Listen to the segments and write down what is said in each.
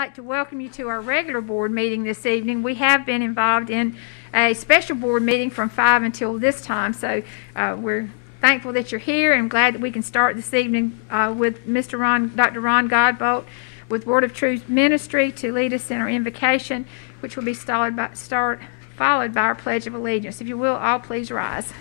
I'd like to welcome you to our regular board meeting this evening. We have been involved in a special board meeting from 5 until this time, so uh, we're thankful that you're here and glad that we can start this evening uh, with Mr. Ron, Dr. Ron Godbolt with Word of Truth Ministry to lead us in our invocation, which will be started by, start, followed by our Pledge of Allegiance. If you will, all please rise.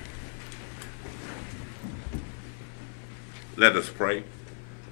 Let us pray.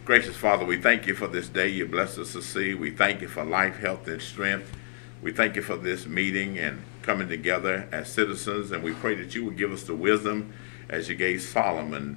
Gracious Father, we thank you for this day you bless us to see. We thank you for life, health, and strength. We thank you for this meeting and coming together as citizens, and we pray that you would give us the wisdom as you gave Solomon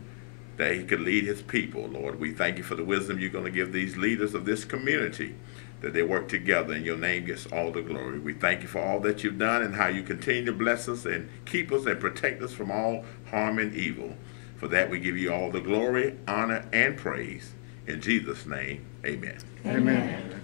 that he could lead his people, Lord. We thank you for the wisdom you're going to give these leaders of this community, that they work together and your name gets all the glory. We thank you for all that you've done and how you continue to bless us and keep us and protect us from all harm and evil. For that, we give you all the glory, honor, and praise. In Jesus' name, amen. Amen.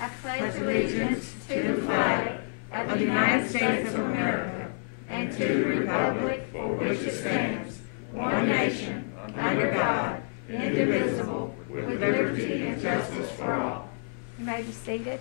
I pledge allegiance to the flag of the United States of America and to the republic for which it stands, one nation, under God, indivisible, with liberty and justice for all. You may be seated.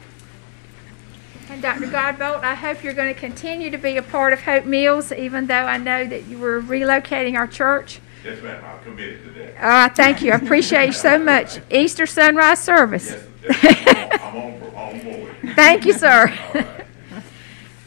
And Dr. Godbolt, I hope you're going to continue to be a part of Hope Mills, even though I know that you were relocating our church. Yes, ma'am. I'm committed to that. Uh, thank you. I appreciate you so much. Easter sunrise service. Yes, I'm on, on board. Thank you, sir. All right.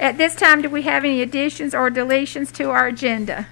At this time, do we have any additions or deletions to our agenda?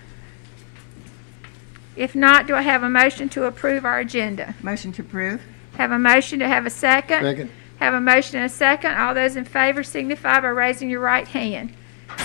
If not, do I have a motion to approve our agenda? Motion to approve? Have a motion to have a second? Second. Have a motion and a second. All those in favor signify by raising your right hand.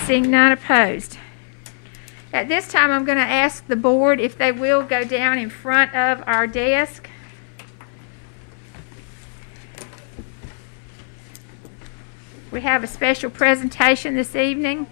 Seeing none opposed. At this time, I'm going to ask the board if they will go down in front of our desk. We have a special presentation this evening,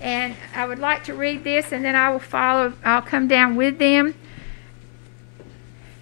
and I would like to read this, and then I will follow, I'll come down with them.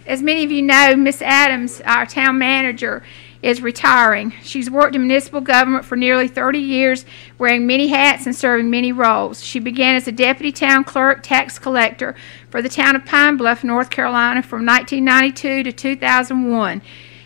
As many of you know, Miss Adams, our town manager, is retiring. She's worked in municipal government for nearly 30 years, wearing many hats and serving many roles. She began as a deputy town clerk, tax collector for the town of Pinebluff, North Carolina from 1992 to 2001.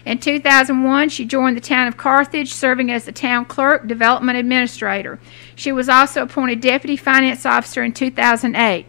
In 2001, she joined the town of Carthage, serving as the town clerk, development administrator. She was also appointed deputy finance officer in 2008.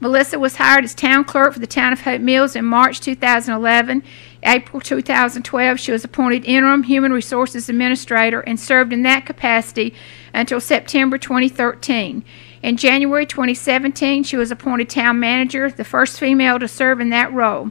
Melissa was hired as town clerk for the town of Hope Mills in March 2011. April 2012, she was appointed interim human resources administrator and served in that capacity until September 2013. In January 2017, she was appointed town manager, the first female to serve in that role.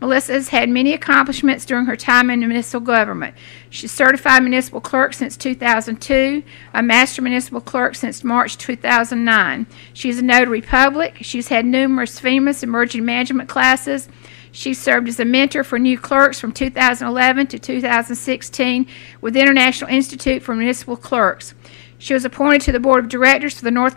Melissa has had many accomplishments during her time in municipal government. She's certified municipal clerk since 2002, a master municipal clerk since March 2009. She's a notary public. She's had numerous FEMA emergency management classes. She served as a mentor for new clerks from 2011 to 2016 with the International Institute for Municipal Clerks. She was appointed to the Board of Directors for the North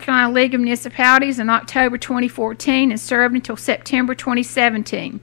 Carolina League of Municipalities in October 2014 and served until September 2017.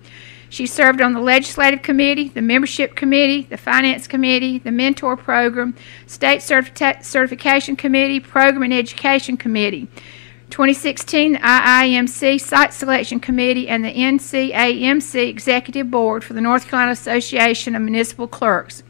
She served on the Legislative Committee, the Membership Committee, the Finance Committee, the Mentor Program, State Certifi- Certification Committee, Program and Education Committee. 2016, the IIMC Site Selection Committee and the NCAMC Executive Board for the North Carolina Association of Municipal Clerks.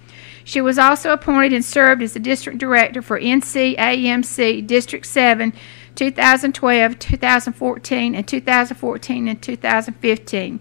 She was also appointed and served as the District Director for NCAMC District 7 2012, 2014, and 2014 and 2015.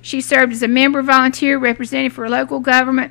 She served as a member volunteer representative for local government,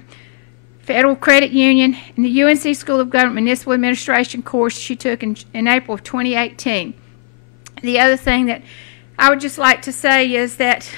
Federal Credit Union, and the UNC School of Government Municipal Administration course she took in, in April of 2018. The other thing that I would just like to say is that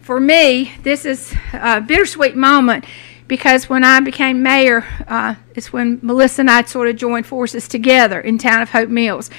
for me, this is a bittersweet moment because when I became mayor, uh, it's when Melissa and I sort of joined forces together in town of Hope Mills.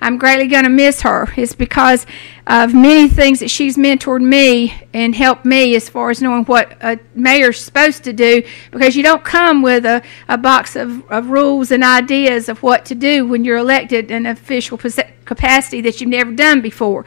I'm greatly going to miss her. It's because of many things that she's mentored me and helped me as far as knowing what a mayor's supposed to do because you don't come with a, a box of, of rules and ideas of what to do when you're elected in an official capacity that you've never done before.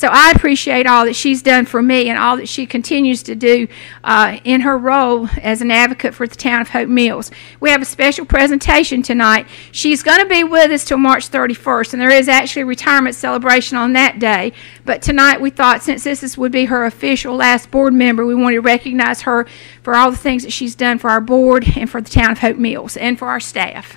So I appreciate all that she's done for me and all that she continues to do uh, in her role as an advocate for the town of Hope Mills. We have a special presentation tonight. She's going to be with us till March 31st, and there is actually a retirement celebration on that day. But tonight we thought since this is, would be her official last board member, we wanted to recognize her for all the things that she's done for our board and for the town of Hope Mills and for our staff.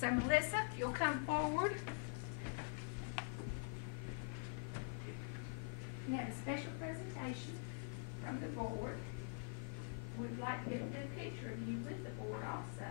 So Melissa, if you'll come forward. We have a special presentation from the board. We'd like to get a good picture of you with the board also.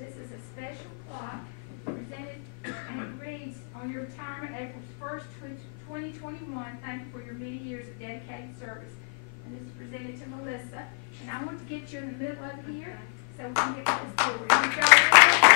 This is a special clock presented and it reads, on your retirement, April first, twenty twenty-one, thank you for your many years of dedicated service. And this is presented to And I want to get you in the middle of here, so we can get this board.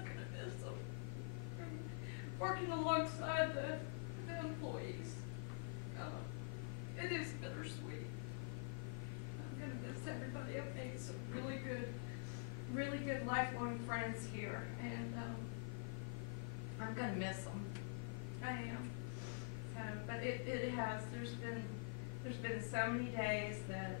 30 days that,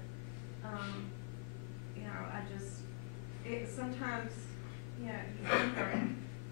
um, you know, I just, it sometimes, you know, you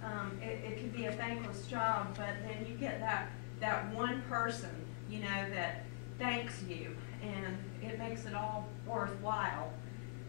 um, it, it can be a thankless job, but then you get that, that one person, you know, that thanks you, and it makes it all worthwhile.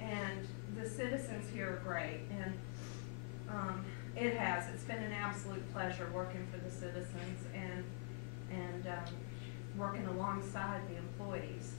And the citizens here are great, and um, it has. It's been an absolute pleasure working for the citizens and and um, working alongside the employees.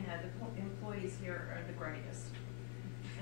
You know, the employees here are the greatest.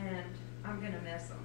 And I'm gonna miss them,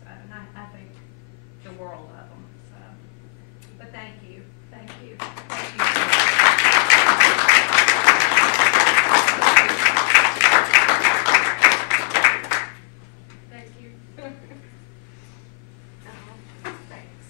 so, and I, I think the world of them, so. But thank you, thank you. Thank you. Thank you. Oh, thanks.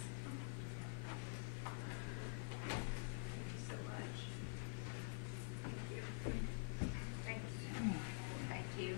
Thank you so much. Thank you. Thank you.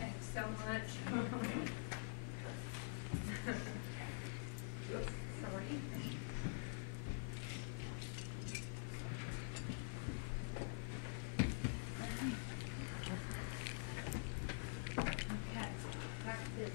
Thanks so much. Oops, Sorry. Okay, back to this.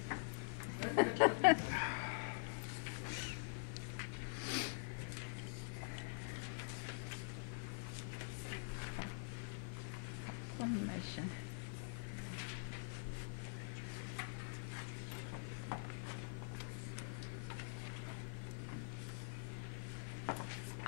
Proclamation.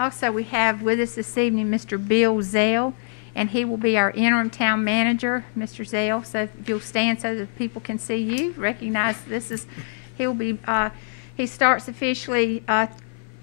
Also, we have with us this evening Mr. Bill Zell, and he will be our interim town manager, Mr. Zell. So if you'll stand so that people can see you, recognize this is, he will be, uh, he starts officially uh,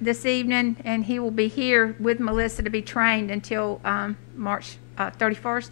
this evening, and he will be here with Melissa to be trained until um, March uh, 31st,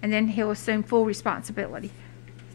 and then he'll assume full responsibility.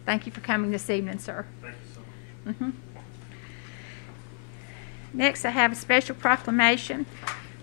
Thank you for coming this evening, sir. Thank you so much. Mhm. Next, I have a special proclamation.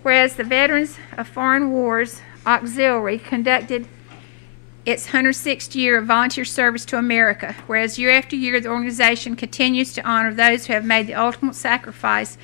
Whereas the Veterans of Foreign Wars Auxiliary conducted its 106th year of volunteer service to America, whereas year after year the organization continues to honor those who have made the ultimate sacrifice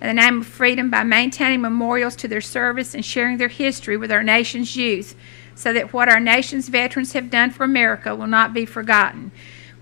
in the name of freedom by maintaining memorials to their service and sharing their history with our nation's youth, so that what our nation's veterans have done for America will not be forgotten.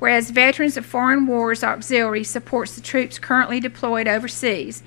Whereas Veterans of Foreign Wars Auxiliary supports the troops currently deployed overseas.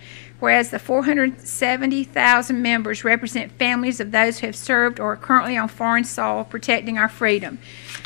Whereas the 470,000 members represent families of those who have served or are currently on foreign soil protecting our freedom.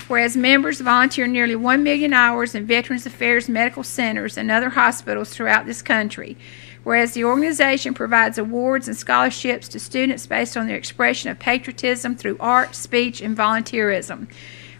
Whereas members volunteer nearly 1 million hours in Veterans Affairs medical centers and other hospitals throughout this country. Whereas the organization provides awards and scholarships to students based on their expression of patriotism through art, speech, and volunteerism.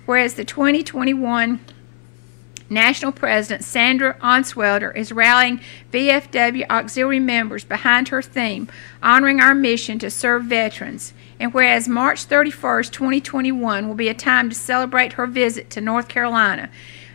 Whereas the 2021 National President Sandra Onswelder is rallying VFW auxiliary members behind her theme, honoring our mission to serve veterans. And whereas March 31st, 2021 will be a time to celebrate her visit to North Carolina.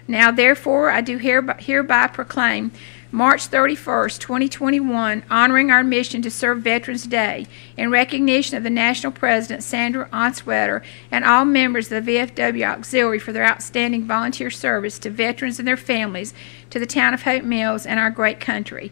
Now, therefore, I do hereby, hereby proclaim March 31st, 2021, honoring our mission to serve Veterans Day in recognition of the National President Sandra Onswetter and all members of the VFW Auxiliary for their outstanding volunteer service to veterans and their families, to the town of Hope Mills, and our great country.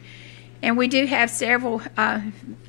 And we do have several uh,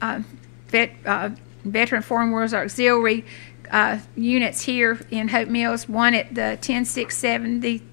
uh, vet, uh, Veteran Foreign Wars Auxiliary uh, units here in Hope Mills, one at the 10670,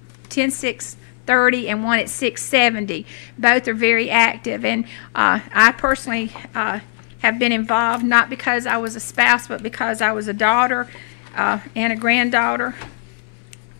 10630, and one at 670. Both are very active, and uh, I personally uh, have been involved not because I was a spouse, but because I was a daughter uh, and a granddaughter,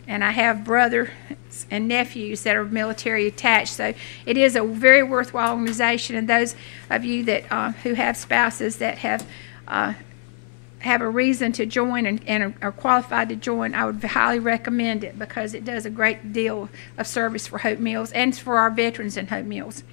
and I have brothers and nephews that are military attached. So it is a very worthwhile organization, and those of you that uh, who have spouses that have uh, have a reason to join and, and are qualified to join, I would highly recommend it because it does a great deal of service for Hope Mills and for our veterans in Hope Mills.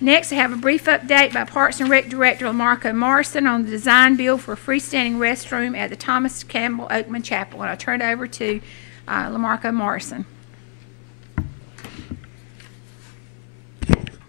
Next, I have a brief update by Parks and Rec Director Lamarco Morrison on the design bill for a freestanding restroom at the Thomas Campbell Oakman Chapel. And I'll turn it over to uh, Lamarco Morrison.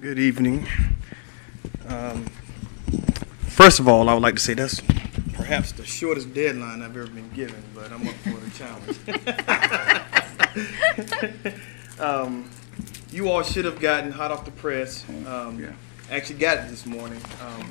Good evening. Um, First of all, I would like to say that's perhaps the shortest deadline I've ever been given, but I'm up for the challenge. um, you all should have gotten hot off the press. Um, Actually, got it this morning. Um,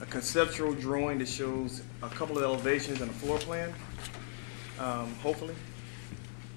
a conceptual drawing that shows a couple of elevations and a floor plan. Um, hopefully.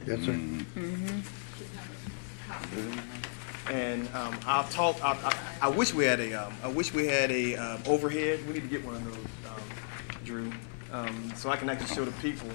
Yes, sir. And um, I'll talk. I, I, I wish we had a. Um, I wish we had a um, overhead. We need to get one of those, um, Drew, um, so I can actually show the people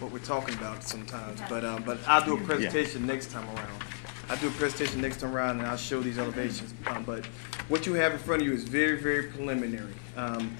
what we're talking about sometimes. But um, but I'll do a presentation next time around. I'll do a presentation next time around, and I'll show these elevations. Um, but what you have in front of you is very very preliminary. Um,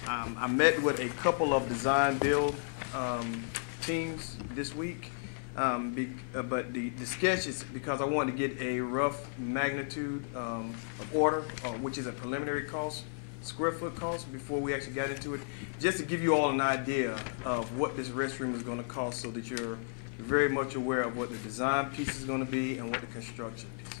um, I met with a couple of design build um, teams this week. Um, be, uh, but the, the sketch is because I wanted to get a rough magnitude um, of order, uh, which is a preliminary cost, square foot cost, before we actually got into it, just to give you all an idea of what this restroom is going to cost, so that you're very much aware of what the design piece is going to be and what the construction piece is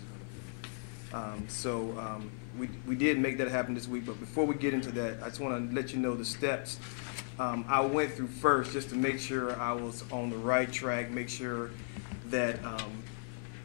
going to be. Um, so um, we, we did make that happen this week, but before we get into that, I just want to let you know the steps um, I went through first just to make sure I was on the right track, make sure that um,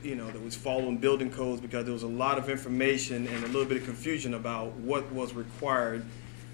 you know that was following building codes because there was a lot of information and a little bit of confusion about what was required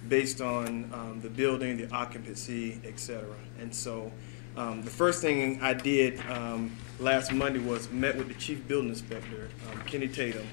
based on um, the building, the occupancy, etc. And so um, the first thing I did um, last Monday was met with the chief building inspector, um, Kenny Tatum,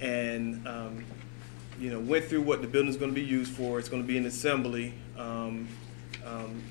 and you know went through what the building is going to be used for. It's going to be an assembly. Um, um,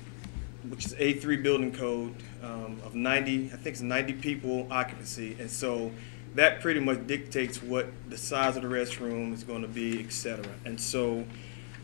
which is A3 building code um, of 90, I think it's 90 people occupancy. And so that pretty much dictates what the size of the restroom is going to be, et cetera. And so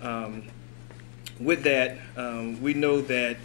um, with that, um, we know that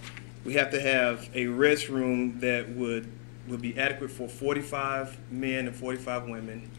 we have to have a restroom that would, would be adequate for 45 men and 45 women.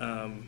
Um,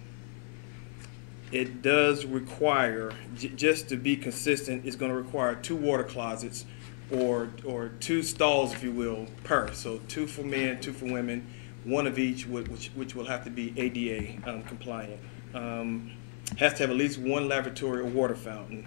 it does require, just to be consistent, it's gonna require two water closets or, or two stalls, if you will, per. So two for men, two for women, one of each, whi- which, which will have to be ADA um, compliant. Um, Has to have at least one lavatory or water fountain.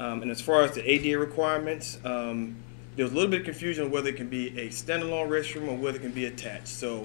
Um, And as far as the ADA requirements, um, a little bit of confusion on whether it can be a standalone restroom or whether it can be attached. So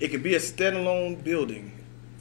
it could be a standalone building,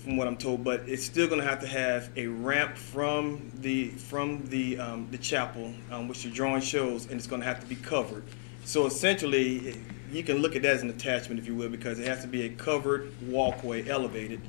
from what I'm told, but it's still going to have to have a ramp from the from the um, the chapel, um, which the drawing shows, and it's going to have to be covered. So essentially, you can look at that as an attachment, if you will, because it has to be a covered walkway, elevated,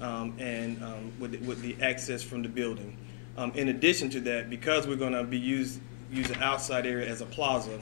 um, and um, with, the- with the access from the building. Um, in addition to that, because we're gonna be use, use the outside area as a plaza,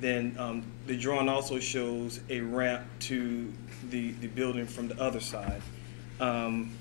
then um, the drawing also shows a ramp to the, the building from the other side. Um,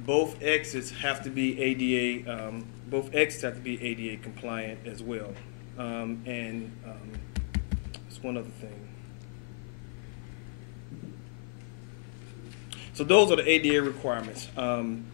both exits have to be ADA, um, both exits have to be ADA compliant as well. Um, and, um, there's one other thing. So those are the ADA requirements. Um,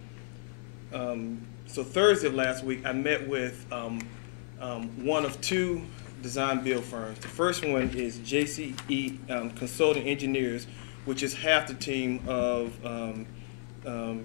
um, so Thursday of last week, I met with, one of two design build firms. The first one is JCE Consulting Engineers, which is half the team of, um, um,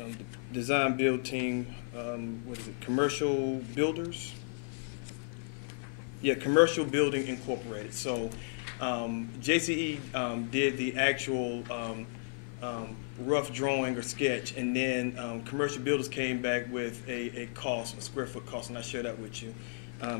um, design build team, um, what is it, Commercial Builders? Yeah, Commercial Building Incorporated. So um, JCE um, did the actual rough drawing or sketch, and then Commercial Builders came back with a, a cost, a square foot cost, and I share that with you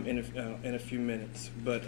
in, a, uh, in a few minutes. But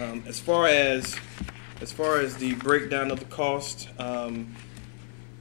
um, as far as as far as the breakdown of the cost, um,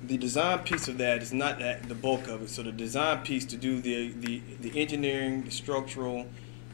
the design piece of that is not that, the bulk of it. So the design piece to do the the, the engineering, the structural,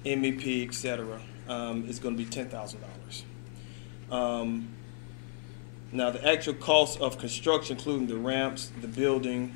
MEP, et cetera, um, is going to be ten thousand dollars. Um, now the actual cost of construction, including the ramps, the building,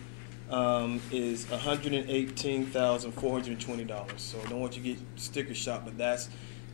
um, is one hundred and eighteen thousand four hundred twenty dollars. So don't want you to get sticker shock, but that's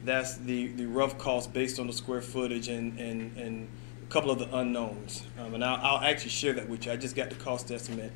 that's the, the rough cost based on the square footage and, and, and a couple of the unknowns. Um, and I'll, I'll actually share that with you. I just got the cost estimate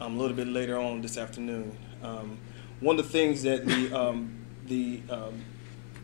um, a little bit later on this afternoon. Um, one of the things that the um, the um,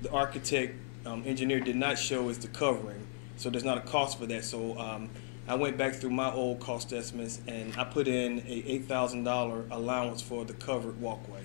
the architect um, engineer did not show is the covering. So there's not a cost for that. So I went back through my old cost estimates and I put in a eight thousand dollar allowance for the covered walkway.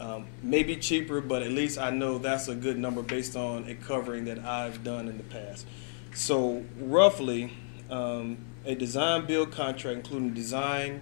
Um, maybe cheaper, but at least I know that's a good number based on a covering that I've done in the past. So roughly, um, a design build contract, including design,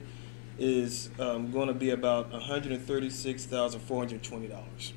is um, going to be about one hundred and thirty-six thousand four hundred twenty dollars.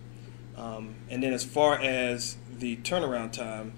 Um, and then as far as the turnaround time,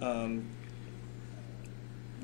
um,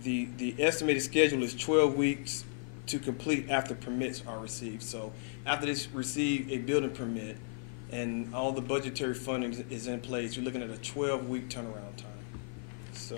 the the estimated schedule is 12 weeks to complete after permits are received. So after they receive a building permit and all the budgetary funding is- in place, you're looking at a 12 week turnaround time. So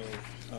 um,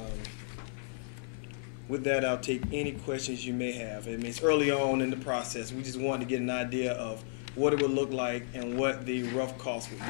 with that, I'll take any questions you may have. I mean, it's early on in the process. We just wanted to get an idea of what it would look like and what the rough cost would be,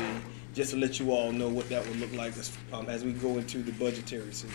just to let you all know what that would look like as, um, as we go into the budgetary season.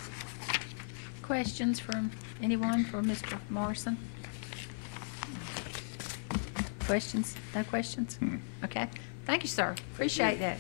Questions from anyone for Mr. Morrison? Questions? No questions? Okay. Thank you, sir. Appreciate that.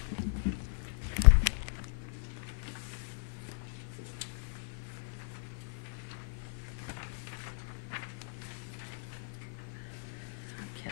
Okay.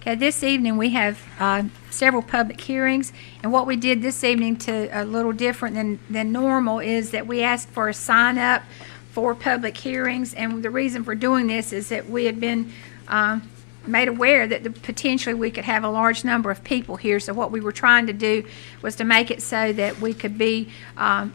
Okay, this evening, we have uh, several public hearings, and what we did this evening to, a little different than, than normal, is that we asked for a sign-up for public hearings, and the reason for doing this is that we had been um, made aware that the- potentially we could have a large number of people here, so what we were trying to do was to make it so that we could be um,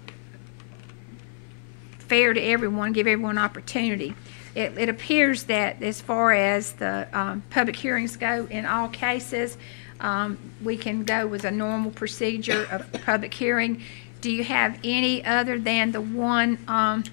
fair to everyone, give everyone opportunity. It, it appears that as far as the um, public hearings go, in all cases, um, we can go with a normal procedure of public hearing. Do you have any other than the one, um,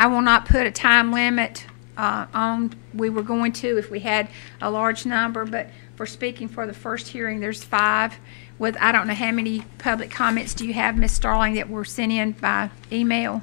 I will not put a time limit uh, on, we were going to if we had a large number, but for speaking for the first hearing, there's five with, I don't know how many public comments do you have, Ms. Starling, that were sent in by email?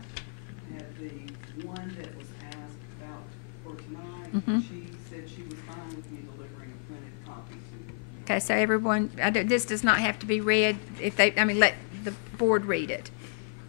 had the one that was asked about for Mhm. she said she was fine with me delivering a printed copy to you. Okay, so everyone, I don't- this does not have to be read if they, I mean, let the board read it.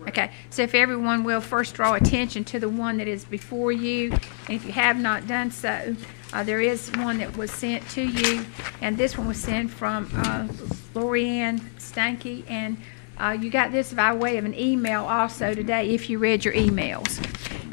Okay, so if everyone will first draw attention to the one that is before you, and if you have not done so, uh, there is one that was sent to you, and this one was sent from, uh, Lorianne Stanky, and, uh, you got this by way of an email also today, if you read your emails.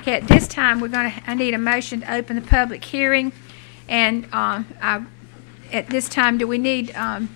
Okay, at this time, we're gonna, I need a motion to open the public hearing, and, um, I, at this time, do we need, um,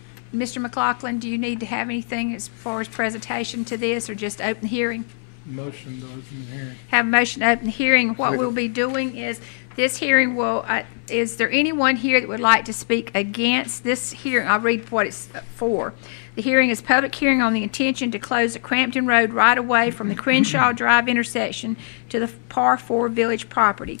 Mr. McLaughlin, do you need to have anything as far as presentation to this, or just open hearing? Motion to open the hearing. Have a motion to open the hearing. What we'll be doing is, this hearing will, uh, is there anyone here that would like to speak against this hearing? I'll read what it's for. The hearing is public hearing on the intention to close the Crampton Road right-of-way from the Crenshaw Drive intersection to the Par Four Village property.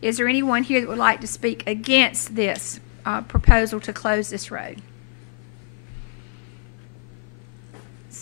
Is there anyone here that would like to speak against this uh, proposal to close this road?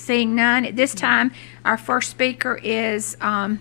Seeing none, at this time, our first speaker is um,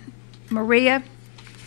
Maria.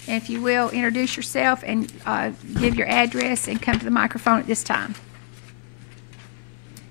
And if you will, introduce yourself and uh, give your address and come to the microphone at this time.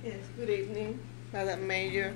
Yes, good evening, Madam Mayor,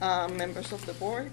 uh, members of the board,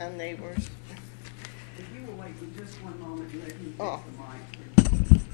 and neighbors. If you will wait for just one moment and let him Oh. the mic. It's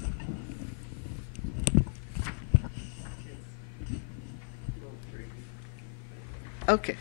a little tricky. Okay,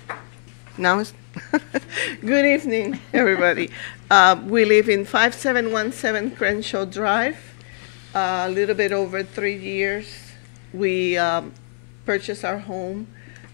now it's, good evening, everybody. Uh, We live in 5717 Crenshaw Drive, Uh, a little bit over three years. We um, purchased our home,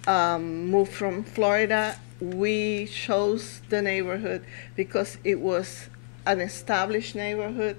um, moved from Florida. We chose the neighborhood because it was an established neighborhood,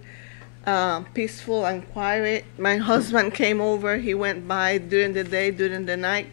uh, peaceful and quiet. My husband came over, he went by during the day, during the night.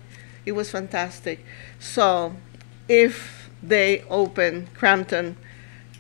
It was fantastic. So if they open Crampton,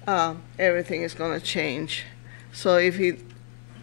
uh, everything is going to change. So if it,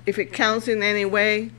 if it counts in any way,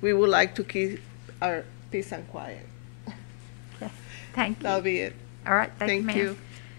we would like to keep our peace and quiet. Thank you. That'll be it. All right, thank you, Thank ma'am. you.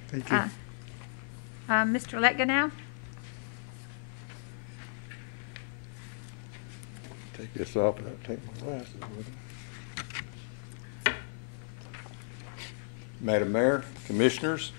Thank Uh, uh, Mr. Letka now? Take this off and I'll take my glasses with me. Madam Mayor, Commissioners,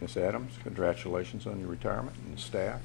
Ms. Adams, congratulations on your retirement and staff.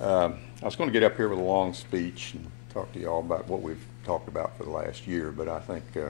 Um, I was going to get up here with a long speech and talk to you all about what we've talked about for the last year, but I think uh,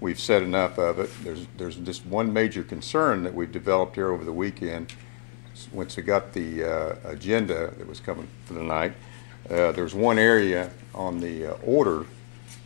we've said enough of it. There's, there's just one major concern that we've developed here over the weekend. Once I got the uh, agenda that was coming for the night, uh, there's one area on the uh, order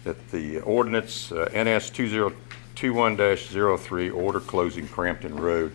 that the ordinance uh, NS 20 21-03, order closing Crampton Road,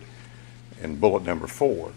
and bullet number four.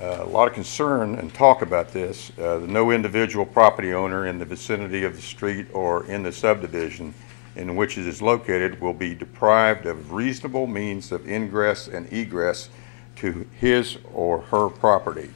Uh, a lot of concern and talk about this. Uh, no individual property owner in the vicinity of the street or in the subdivision in which it is located will be deprived of reasonable means of ingress and egress to his or her property.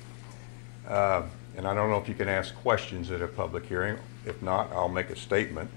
Uh, and I don't know if you can ask questions at a public hearing. If not, I'll make a statement.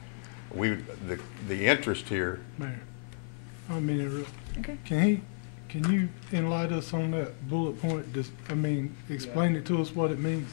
We, the, the interest here Mayor. I mean, interrupt. Okay. can he, can you enlighten us on that bullet point? Just, I mean, explain it to us what it means.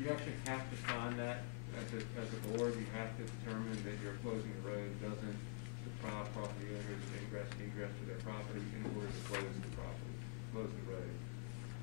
You actually have to find that as a, as a board, you have to determine that you're closing the road doesn't deprive property owners of ingress and egress to their property in order to close the property, close the road.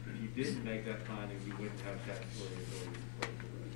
If you didn't make that finding, you wouldn't have statutory authority to close the road.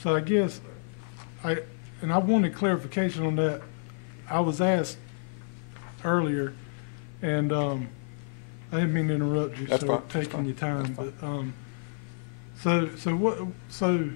So I guess, I, and I wanted clarification on that. I was asked earlier, and, um, I didn't mean to interrupt you, That's so fine, that's taking fine, your time, that's but, um, so, so what, so,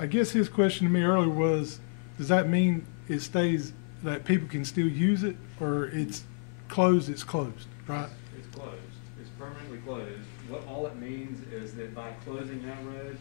I guess his question to me earlier was, does that mean it stays, that people can still use it, or it's closed, it's closed, right? It's closed, it's permanently closed. What, all it means is that by closing that road,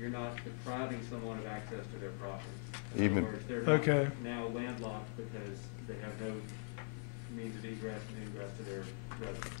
you're not depriving someone of access to their property. In other Even- words, they're not Okay. now landlocked because they have no means of egress and ingress to their residence.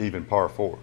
even par four.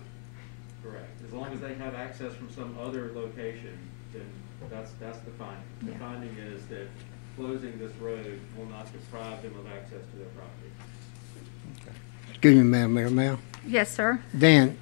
Correct. As long as they have access from some other location, then that's, that's the finding. The Yeah. finding is that closing this road will not deprive them of access to their property. Excuse me, Madam Mayor, Mayor. Yes, sir. Then,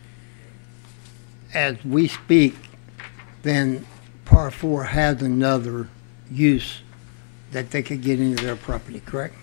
as we speak, then par four has another use that they could get into their property, correct?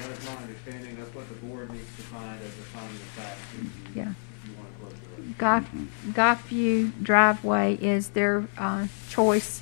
That is my understanding. That's what the board needs to find as a finding of fact. if you- Yeah. if You want to close the road. Goff, Golfview driveway is their uh, choice,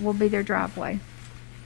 will be their driveway.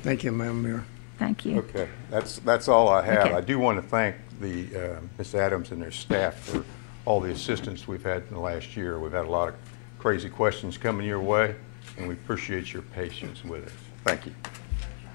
Thank you, Madam Mayor. Thank you. Okay, that's, that's all I have. Okay. I do want to thank the, uh, Ms. Adams and their staff for all the assistance we've had in the last year. We've had a lot of crazy questions coming your way, and we appreciate your patience with us. Thank you.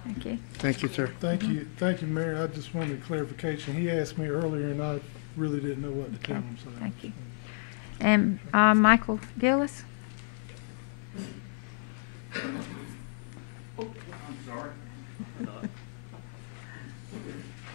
Thank you. Thank you, sir. Thank you, thank you, Mayor. I just wanted clarification. He asked me earlier and I really didn't know what to tell him, so. Thank you. And uh, Michael Gillis? I'm.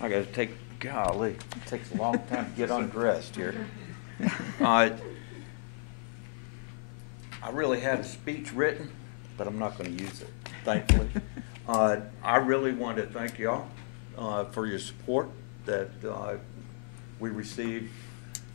I gotta take, golly, it takes a long time to get undressed here. Uh, I really had a speech written, but I'm not gonna use it, thankfully. Uh, I really want to thank y'all, uh, for your support that, uh, we received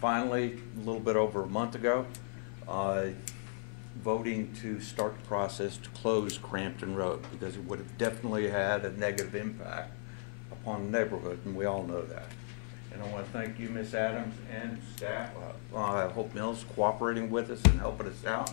finally a little bit over a month ago. Uh, voting to start the process to close Crampton Road because it would have definitely had a negative impact upon the neighborhood, and we all know that. And I want to thank you, Ms. Adams, and staff, uh, uh, Hope Mills cooperating with us and helping us out,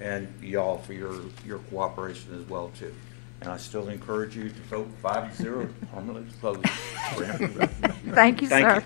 and y'all for your, your cooperation as well, too. And I still encourage you to vote five to zero to permanently close Crampton Road. Thank you, Thank sir.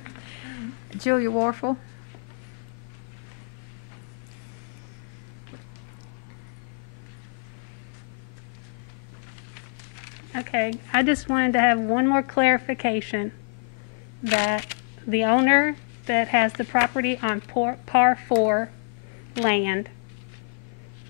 Julia Warfel? Okay, I just wanted to have one more clarification that the owner that has the property on par, par four land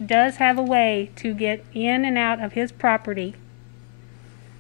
does have a way to get in and out of his property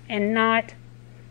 and not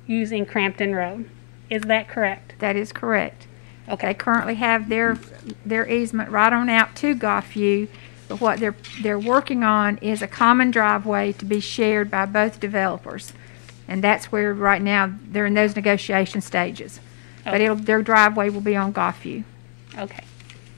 using Crampton Road. Is that correct? That is correct. They Okay, currently have their, their easement right on out to Golfview, but what they're, they're working on is a common driveway to be shared by both developers. And that's where, right now, they're in those negotiation stages. But Okay. it'll, their driveway will be on Golfview. okay.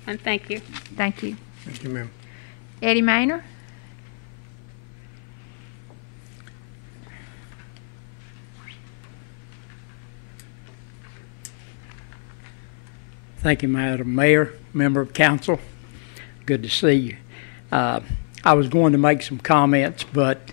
And thank you. Thank you. Thank you, ma'am. Eddie Maynor? Thank you, Madam Mayor, member of council. Good to see you. Uh, I was going to make some comments, but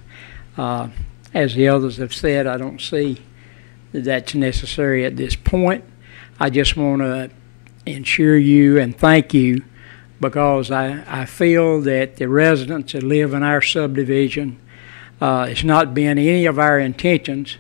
uh, as the others have said, I don't see that that's necessary at this point. I just want to ensure you and thank you because I, I feel that the residents that live in our subdivision, uh, it's not been any of our intentions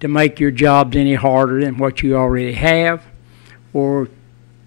to make your jobs any harder than what you already have or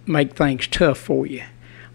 make things tough for you.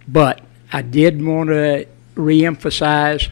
But I did want to reemphasize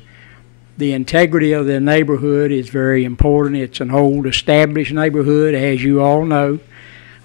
the integrity of the neighborhood is very important. It's an old established neighborhood, as you all know.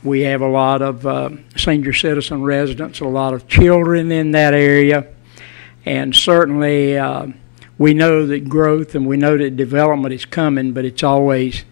We have a lot of uh, senior citizen residents, a lot of children in that area, and certainly uh, we know that growth and we know that development is coming, but it's always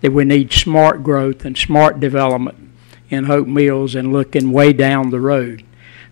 that we need smart growth and smart development in Hope Mills and looking way down the road.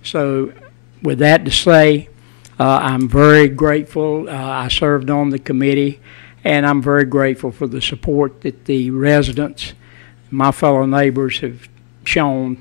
So, with that to say, uh, I'm very grateful. Uh, I served on the committee, and I'm very grateful for the support that the residents, my fellow neighbors, have shown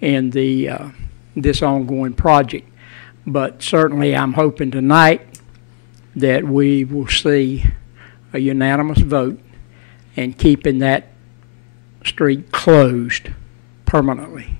in the uh, this ongoing project. But certainly, I'm hoping tonight that we will see a unanimous vote and keeping that street closed permanently.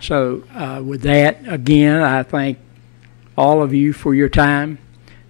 So, uh, with that, again, I thank all of you for your time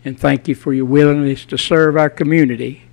and thank you for your willingness to serve our community.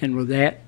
And with that,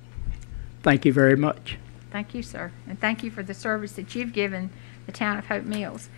thank you very much. Thank you, sir, and thank you for the service that you've given the town of Hope Mills.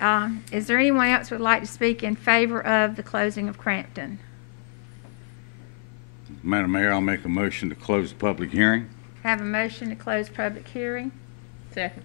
Uh, Is there anyone else who would like to speak in favor of the closing of Crampton? Madam Mayor, I'll make a motion to close the public hearing. Have a motion to close public hearing. Second.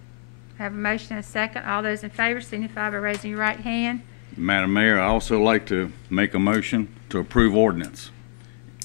Have a motion and a second. All those in favor signify by raising your right hand. Madam Mayor, I also like to make a motion to approve ordinance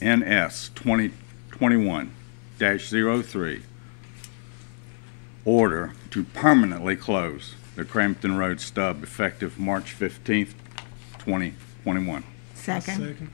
NS 2021-03, order to permanently close the Crampton Road stub effective March 15th, 2021. Second.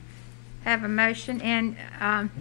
Have a motion, and um,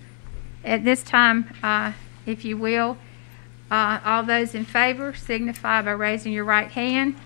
at this time, uh, if you will, uh, all those in favor signify by raising your right hand.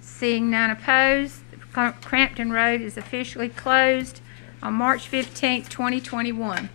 Seeing none opposed, Crampton Road is officially closed on March 15th, 2021.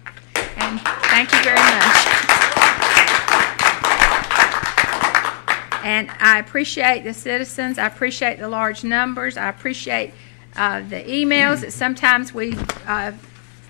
And thank you very much. And I appreciate the citizens, I appreciate the large numbers, I appreciate uh, the emails that sometimes we uh,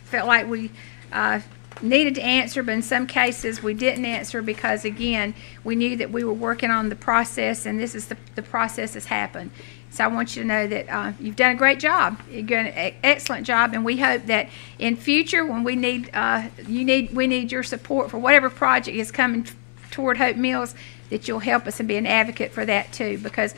felt like we uh, needed to answer, but in some cases, we didn't answer because, again, we knew that we were working on the process, and this is the, the process has happened. So I want you to know that uh, you've done a great job. You've done an excellent job, and we hope that in future, when we need, uh, you need, we need your support for whatever project is coming toward Hope Mills, that you'll help us and be an advocate for that too. Because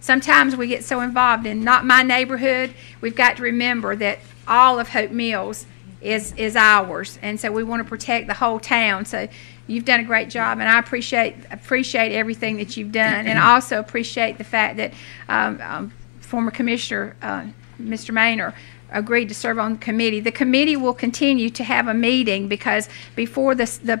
sometimes we get so involved in not my neighborhood, we've got to remember that all of Hope Mills is is ours, and so we want to protect the whole town. So you've done a great job, and I appreciate appreciate everything that you've done, and I also appreciate the fact that um, um, former Commissioner uh, Mr. Maynor agreed to serve on the committee. The committee will continue to have a meeting because before the the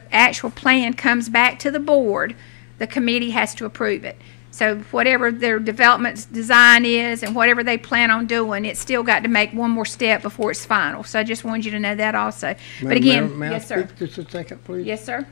actual plan comes back to the board, the committee has to approve it. So whatever their development design is and whatever they plan on doing, it's still got to make one more step before it's final. So I just wanted you to know that also. But again, Mayor, yes, sir. just a second, please? Yes, sir.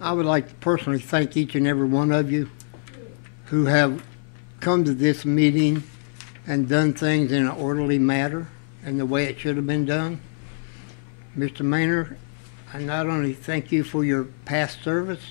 I would like to personally thank each and every one of you who have come to this meeting and done things in an orderly manner and the way it should have been done. Mr. Maynard, I not only thank you for your past service,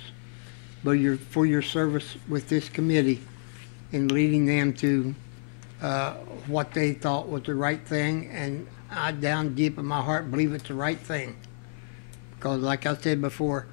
but your, for your service with this committee in leading them to uh, what they thought was the right thing, and I, down deep in my heart, believe it's the right thing. Because like I said before,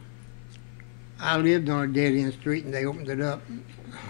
I lived on a dead-end street and they opened it up.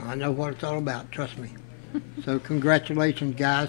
I know what it's all about, trust me. So congratulations, guys.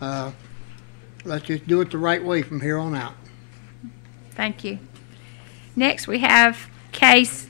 Uh, let's just do it the right way from here on out. Thank you. Next, we have case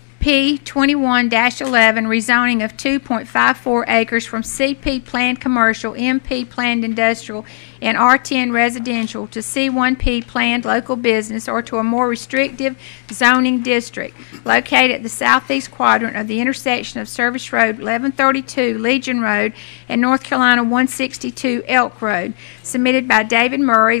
P twenty-one eleven, rezoning of two point five four acres from CP planned commercial, MP planned industrial, and R ten residential to C one P planned local business or to a more restrictive zoning district located at the southeast quadrant of the intersection of Service Road eleven thirty-two Legion Road and North Carolina one sixty-two Elk Road, submitted by David Murray,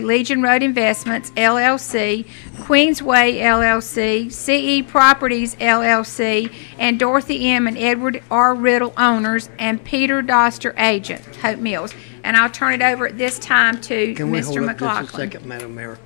Legion Road Investments LLC, Queensway LLC, CE Properties LLC, and Dorothy M. and Edward R. Riddle owners, and Peter Doster agent, Hope Mills. And I'll turn it over at this time to Can we hold Mr. up just a McLaughlin. second, Madam Mayor?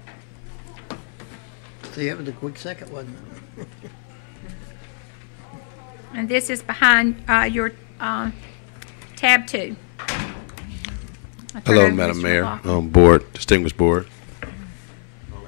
See, it was a quick second, wasn't it? And this is behind uh, your uh, tab two. I'll turn it Hello, over to Madam Mr. Mayor, McLaughlin. um, Board, distinguished Board. Um,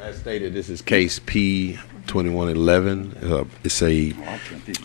As stated, this is case P twenty-one eleven. Uh, it's a,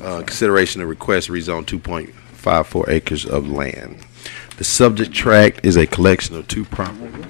uh, consideration of request rezone two point five four acres of land. The subject tract is a collection of two properties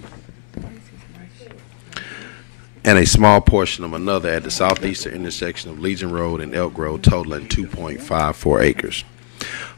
and a small portion of another at the southeastern intersection of Legion Road and Elk Road totaling two point five four acres.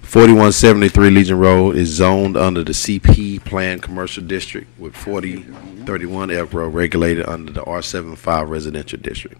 4173 Legion Road is zoned under the CP Plan Commercial District with 4031 Elk Road regulated under the R75 Residential District.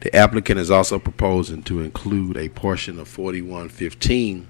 The applicant is also proposing to include a portion of 4115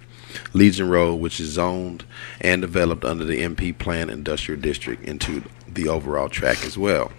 Legion Road, which is zoned and developed under the MP Plan Industrial District into the overall track as well.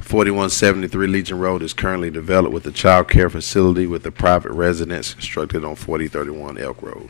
4173 Legion Road is currently developed with a child care facility with a private residence constructed on 4031 Elk Road.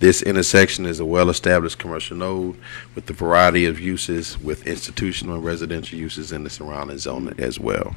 This intersection is a well-established commercial node with a variety of uses with institutional and residential uses in the surrounding zone as well.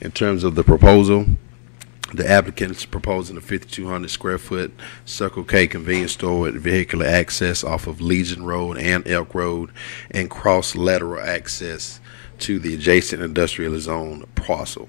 In terms of the proposal, the applicant is proposing a 5,200 square foot Circle K convenience store with vehicular access off of Legion Road and Elk Road and cross lateral access to the adjacent industrial zone parcel.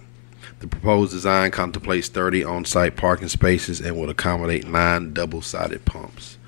The proposed design contemplates 30 on-site parking spaces and will accommodate nine double-sided pumps.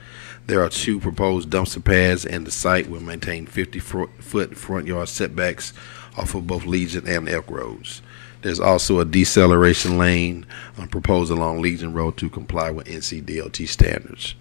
There are two proposed dumpster pads, and the site will maintain 50-foot front yard setbacks off of both Legion and Elk Roads. There's also a deceleration lane uh, proposed along Legion Road to comply with NCDOT standards.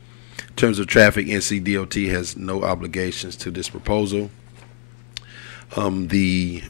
In terms of traffic, NCDOT has no obligations to this proposal. Um, the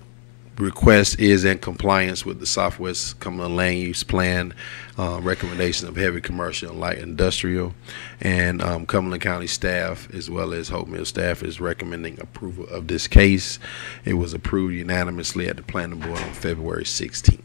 request is in compliance with the Southwest Cumberland Land Use Plan uh, recommendation of heavy commercial and light industrial. And um, Cumberland County staff, as well as Hope Mill staff, is recommending approval of this case. It was approved unanimously at the planning board on February 16th.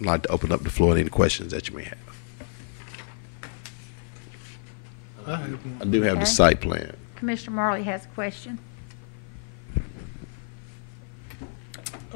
I'd like to open up the floor to any questions that you may have. I. I do have Okay. the site plan. Commissioner Marley has a question.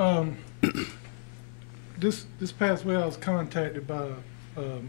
Um, this, this past week I was contacted by, um,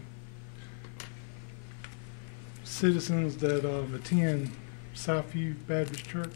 citizens that, um, attend Southview Baptist Church.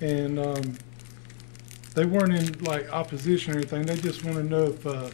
And, um, they weren't in like opposition or anything, they just wanna know if, uh,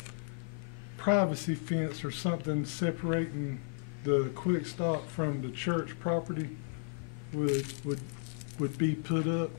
privacy fence or something separating the quick stop from the church property would, would, would be put up.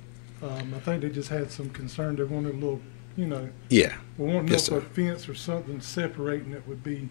Um, I think they just had some concern, they wanted a little, you know, Yeah. we want Yes, if a fence or something separating it would be,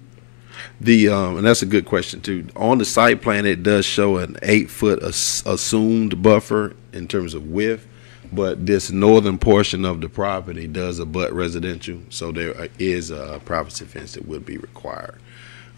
The um, and that's a good question too. On the site plan, it does show an eight foot as- assumed buffer in terms of width, but this northern portion of the property does abut residential, so there is a privacy fence that would be required.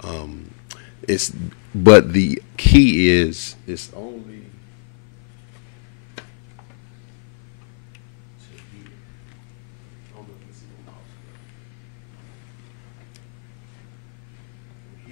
Um, it's but the key is it's only.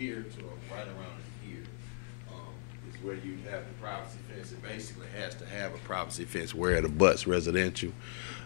Here to right around here, um, is where you have the privacy fence. It basically has to have a privacy fence where it abuts residential.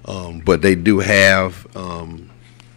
Um, but they do have, um,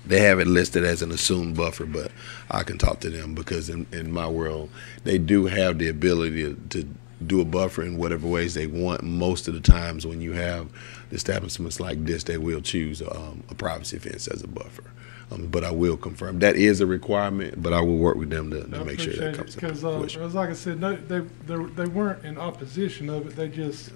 they have it listed as an assumed buffer, but I can talk to them because in, in my world, they do have the ability to, to do a buffer in whatever ways they want. Most of the times when you have establishments like this, they will choose, um, a privacy fence as a buffer. Um, but I will confirm, that is a requirement, but I will work with them to, to make sure that comes to Because, uh, as like I said, no, they, they, they weren't in opposition of it, they just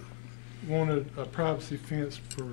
wanted a privacy fence for,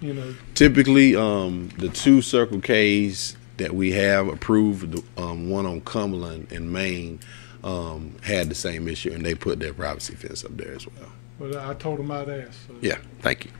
you know, Typically, um, the two Circle Ks that we have approved, the, um, one on Cumberland and Main, um, had the same issue and they put their privacy fence up there as well. but I told them I'd ask, so. Yeah, thank you.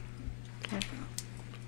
Okay.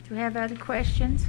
Do we have other questions?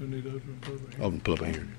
We need to open a public hearing. Open public hearing.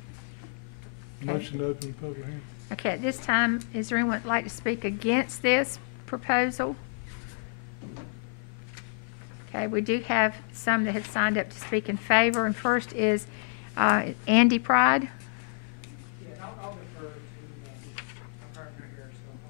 Motion to open the public hearing. Okay, at this time, is there anyone that'd like to speak against this proposal? Okay, we do have some that have signed up to speak in favor, and first is uh, Andy Pride.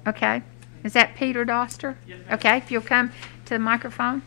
Okay, is that Peter Doster? Okay, if you'll come to the microphone.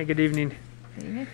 Hi, good evening. Good evening.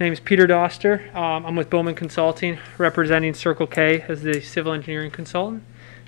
My name is Peter Doster. Um, I'm with Bowman Consulting, representing Circle K as the civil engineering consultant.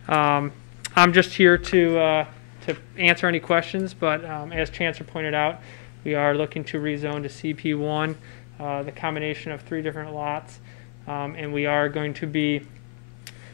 Um, I'm just here to uh, to answer any questions, but um, as Chancellor pointed out, we are looking to rezone to CP1, uh, the combination of three different lots, um, and we are going to be,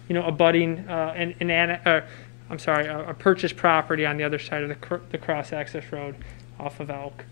you know, abutting uh, an, an uh, I'm sorry, a, a purchased property on the other side of the, cr- the cross-access road off of Elk.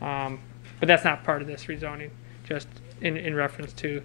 Um, but that's not part of this rezoning, just in, in reference to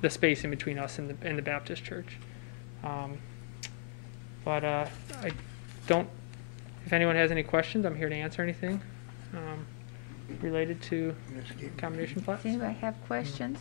the space in between us and the, and the Baptist church. Um, but, uh, I don't, if anyone has any questions, I'm here to answer anything, um, related to combination plots. Does anybody have questions?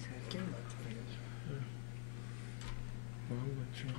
Well, I'll let you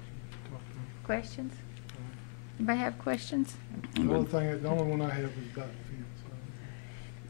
talk to them. Questions? Anybody have questions? The only thing, the only one I have is about the fence. so.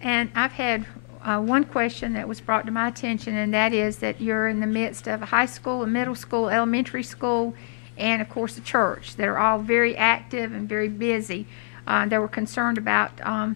And I've had uh, one question that was brought to my attention, and that is that you're in the midst of a high school, a middle school, elementary school, and of course a church that are all very active and very busy. Uh, they were concerned about um,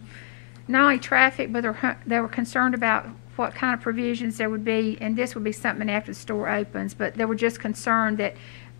not only traffic, but they were, concerned about what kind of provisions there would be, and this would be something after the store opens, but they were just concerned that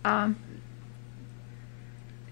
um,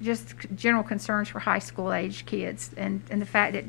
just general concerns for high school age kids and, and the fact that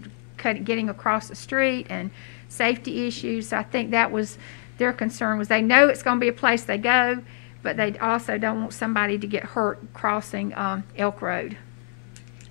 cut, getting across the street and safety issues. So I think that was their concern was they know it's going to be a place they go, but they also don't want somebody to get hurt crossing um, Elk Road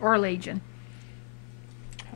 or Legion.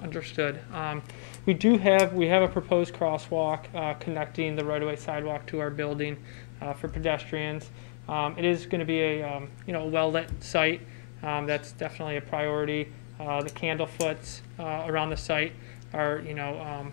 Understood. Um, we do have, we have a proposed crosswalk, uh, connecting the right-of-way sidewalk to our building, uh, for pedestrians. Um, it is gonna be a, um, you know, well-lit site, um, that's definitely a priority. Uh, the candle foots, uh, around the site are, you know, um,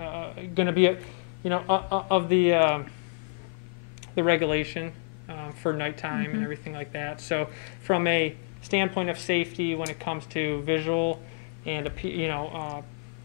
uh, gonna be, a, you know, uh, uh, of the, um, the regulation, um, for nighttime and Mhm. everything like that. So from a standpoint of safety, when it comes to visual and, you know, uh,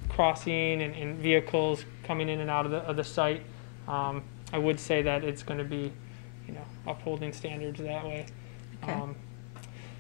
crossing and, and vehicles coming in and out of the, of the site, um, I would say that it's gonna be, you know, upholding standards that way. Okay. Um,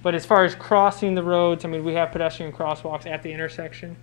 but as far as crossing the roads, I mean, we have pedestrian crosswalks at the intersection.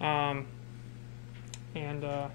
Um, and, uh,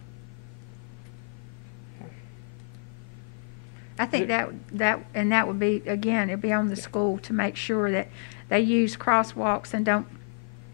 I think that, that, and that would be, again, it'd be on the school to make sure that they use crosswalks and don't,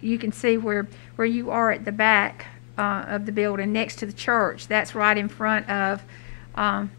you can see where, where you are at the back, uh, of the building, next to the church. That's right in front of, um,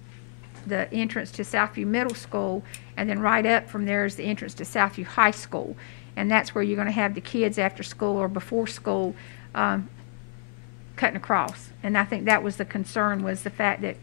the entrance to Southview Middle School, and then right up from there is the entrance to Southview High School. And that's where you're gonna have the kids after school or before school, um, cutting across. And I think that was the concern, was the fact that,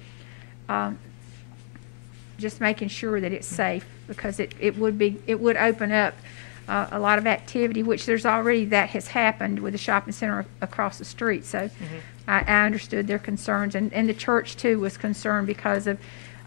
um, just making sure that it's safe, because it, it would be, it would open up uh, a lot of activity, which there's already, that has happened with the shopping center across the street, so I, I understood their concerns, and, and the church too was concerned because of,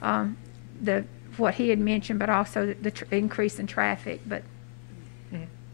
um, the, what he had mentioned, but also the, the tr- increase in traffic, but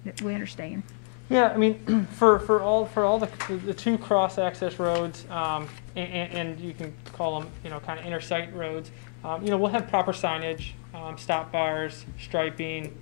that we understand. Yeah, I mean, for, for all, for all the, the two cross-access roads, um, and, and you can call them, you know, kind of intersite roads, um, you know, we'll have proper signage, um, stop bars, striping,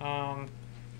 um,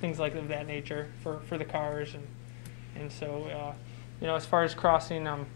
things like of that nature for, for the cars, and, and so, uh, you know, as far as crossing, um,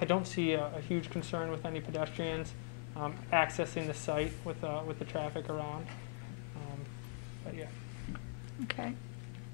I don't see a, a huge concern with any pedestrians, um, accessing the site with, uh, with the traffic around. But yeah. Okay,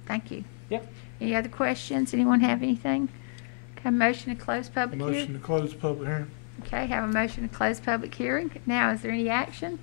thank you. Yep. Any other questions? Anyone have anything? Okay, motion to close public hearing. Motion hearing? to close public hearing. Okay, have a motion to close public hearing. Now, is there any action?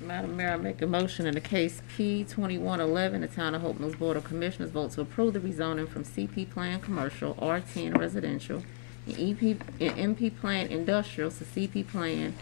Madam Mayor, I make a motion in the case P twenty-one eleven, the Town of Hope Mills Board of Commissioners vote to approve the rezoning from CP Plan Commercial, R ten Residential, and EP, and MP Plan Industrial to CP Plan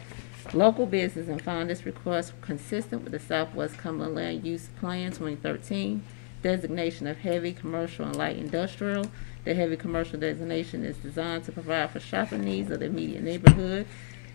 Local Business and find this request consistent with the Southwest Cumberland Land Use Plan twenty thirteen, designation of heavy commercial and light industrial. The heavy commercial designation is designed to provide for shopping needs of the immediate neighborhood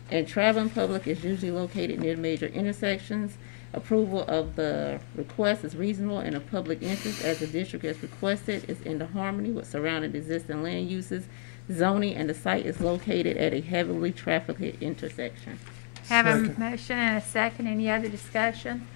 and traveling public is usually located near major intersections. Approval of the request is reasonable and of public interest as the district has requested is in the harmony with surrounding existing land uses, zoning, and the site is located at a heavily trafficked intersection. Have a Second. motion and a second. Any other discussion?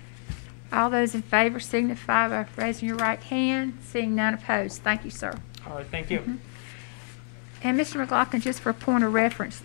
All those in favor signify by raising your right hand. Seeing none opposed. Thank you, sir. All right, thank you. And Mr. McLaughlin, just for a point of reference,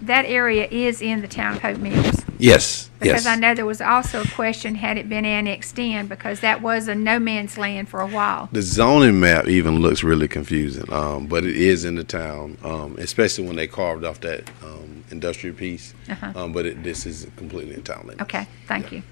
that area is in the town of Hope Mills. Yes, Because yes. I know there was also a question, had it been annexed in, because that was a no man's land for a while. The zoning map even looks really confusing, um, but it is in the town, um, especially when they carved off that um, industrial piece. Uh-huh. Um, but it, this is completely in town limits. Okay, thank you.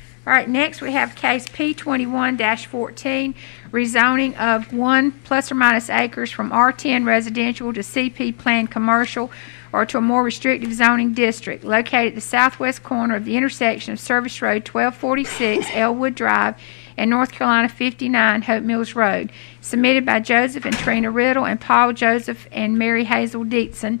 All right, next we have case P twenty-one fourteen, rezoning of one plus or minus acres from R ten residential to CP planned commercial or to a more restrictive zoning district located at the southwest corner of the intersection of Service Road twelve forty-six Elwood Drive and North Carolina fifty-nine Hope Mills Road, submitted by Joseph and Trina Riddle and Paul Joseph and Mary Hazel Dixon.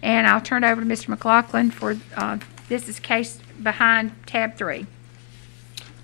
And I'll turn it over to Mr. McLaughlin for, uh, this is case behind tab three.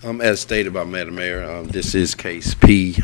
Um, as stated by Madam Mayor, um, this is case P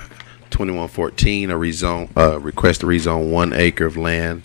twenty-one fourteen, a rezone, uh, request to rezone one acre of land,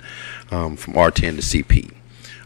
um, from R ten to CP.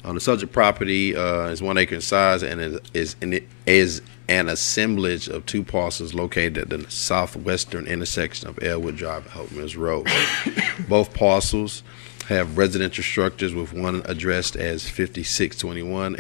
Um, the subject property, uh, is one acre in size and is it is an assemblage of two parcels located at the southwestern intersection of Elwood Drive and Hope Mills Road. Both parcels have residential structures with one addressed as fifty-six twenty-one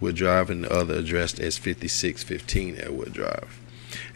Elwood Drive and the other addressed as fifty-six fifteen Elwood Drive.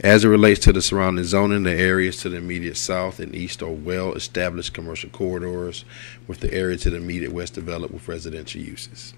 As it relates to the surrounding zoning, the areas to the immediate south and east are well-established commercial corridors, with the area to the immediate west developed with residential uses.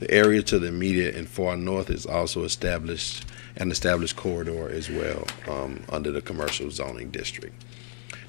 The area to the immediate and far north is also established, an established corridor as well, um, under the commercial zoning district.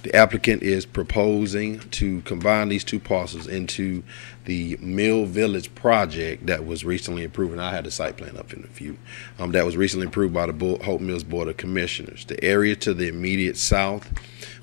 The applicant is proposing to combine these two parcels into the Mill Village project that was recently approved, and I had the site plan up in a few, um, that was recently approved by the Bo- Hope Mills Board of Commissioners. The area to the immediate south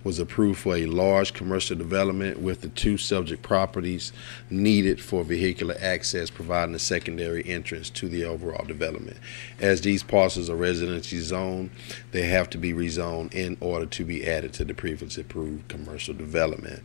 was approved for a large commercial development with the two subject properties needed for vehicular access, providing a secondary entrance to the overall development. As these parcels are residentially zoned, they have to be rezoned in order to be added to the previously approved commercial development.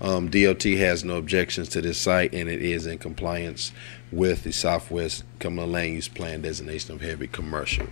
Um, DOT has no objections to this site, and it is in compliance with the Southwest Cumberland Land Use Plan designation of heavy commercial.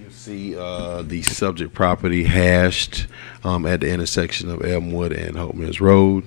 You'll see uh, the subject property hashed um, at the intersection of Elmwood and Hope Mills Road.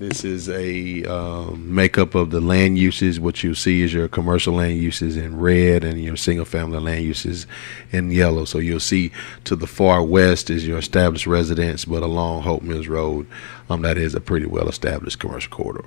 This is a um, makeup of the land uses. What you'll see is your commercial land uses in red and your single family land uses in yellow. So you'll see to the far west is your established residence, but along Hope Mills Road, um, that is a pretty well established commercial corridor.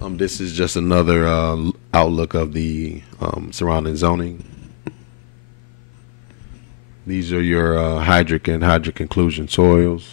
Um, this is just another uh, outlook of the um, surrounding zoning. These are your uh, hydric and hydric inclusion soils.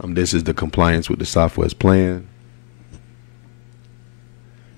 Um, this is the compliance with the Southwest Plan.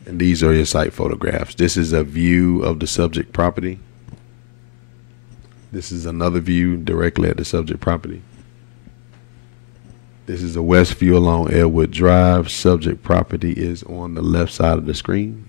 And these are your site photographs. This is a view of the subject property. This is another view directly at the subject property. This is a west view along Elwood Drive. Subject property is on the left side of the screen.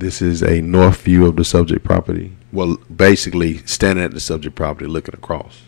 This is a north view of the subject property. Well, basically standing at the subject property looking across.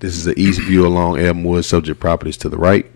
This is the east view along Elmwood. Subject properties to the right.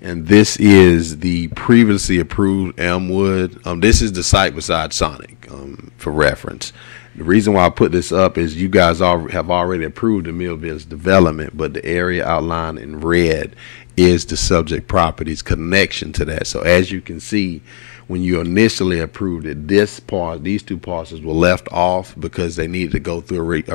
And this is the previously approved Elmwood. Um, this is the site beside Sonic, um, for reference. The reason why I put this up is you guys have already approved the Mill Village's development, but the area outlined in red is the subject property's connection to that. So as you can see, when you initially approved it, this part, these two parcels were left off because they needed to go through a, re- a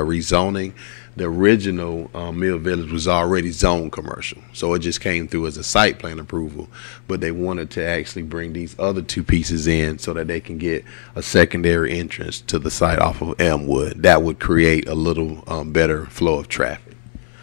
rezoning. The original um, Mill Village was already zoned commercial, so it just came through as a site plan approval. But they wanted to actually bring these other two pieces in so that they can get a secondary entrance to the site off of Elmwood. That would create a little um, better flow of traffic.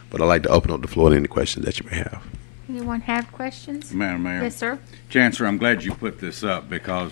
But I'd like to open up the floor to any questions that you may have. Anyone have questions? Madam Mayor. Yes, sir. Chancellor, I'm glad you put this up because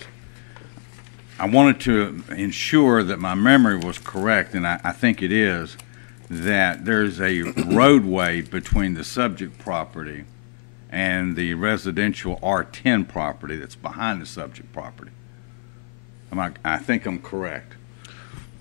I wanted to ensure that my memory was correct, and I, I think it is, that there's a roadway between the subject property and the residential R10 property that's behind the subject property. Am I, I think I'm correct.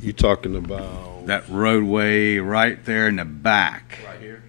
You talking about? That roadway right there in the back. Right here?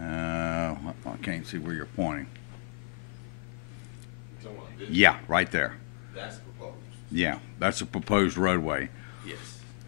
Uh, I can't see where you're pointing. Yeah, right there. That's proposed. Yeah, that's a proposed roadway. Yes.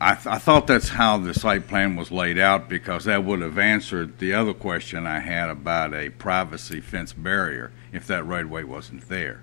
I, th- I thought that's how the site plan was laid out because that would have answered the other question I had about a privacy fence barrier if that roadway wasn't there.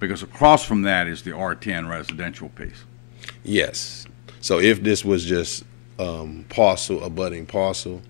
Because across from that is the R10 residential piece. Yes. So if this was just um, parcel, abutting parcel,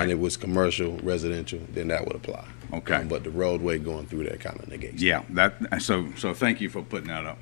and it was commercial, residential, then that would apply. Okay. Um, But the roadway going through there kind of negates. Yeah, that, so, so thank you for putting that up.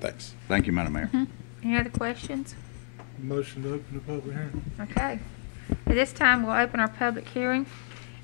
Thanks. Thank you, Madam Mayor. Any other questions? Motion to open the public hearing. Okay. At this time, we'll open our public hearing.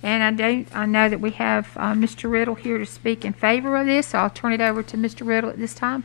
And I do, I know that we have, uh, Mr. Riddle here to speak in favor of this, so I'll turn it over to Mr. Riddle at this time.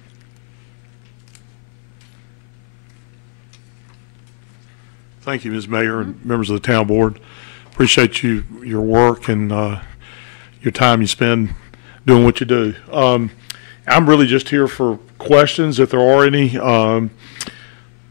Thank you, Ms. Mayor and members of the town board. Appreciate you, your work and uh, your time you spend doing what you do. Um, I'm really just here for questions, if there are any. Um,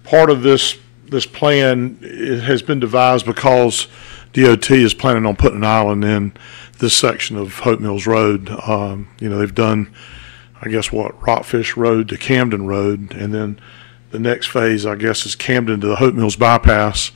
Part of this, this plan has been devised because DOT is planning on putting an island in this section of Hope Mills Road. Um, You know, they've done, I guess, what, Rockfish Road to Camden Road, and then the next phase, I guess, is Camden to the Hope Mills bypass.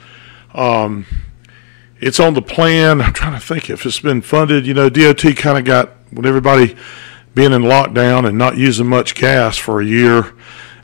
Um, it's on the plan. I'm trying to think if it's been funded. You know, DOT kind of got with everybody being in lockdown and not using much gas for a year.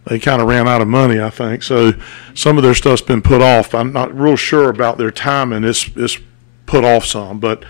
They kind of ran out of money, I think. So some of their stuff's been put off. I'm not real sure about their timing. It's it's put off some, but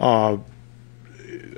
uh,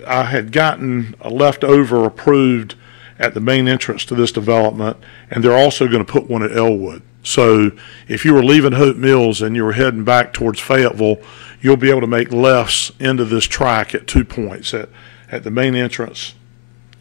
I had gotten a leftover approved at the main entrance to this development, and they're also going to put one at Elwood. So if you were leaving Hope Mills and you were heading back towards Fayetteville, you'll be able to make lefts into this track at two points at, at the main entrance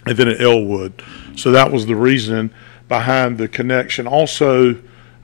and then at Elwood. So that was the reason behind the connection. Also,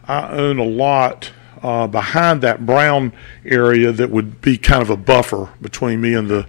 I own a lot uh, behind that brown area that would be kind of a buffer between me and the.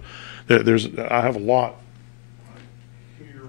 There, there's I have a lot here.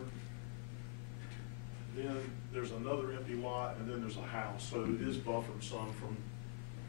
Then there's another empty lot, and then there's a house. So it is buffered some from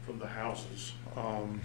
from the houses. Um,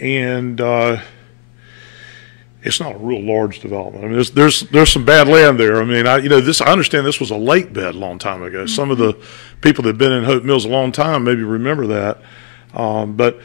and uh, it's not a real large development. I mean, there's, there's, there's some bad land there. I mean, I, you know, this, I understand this was a lake bed a long time ago. Some of the people that have been in Hope Mills a long time maybe remember that. Um, but,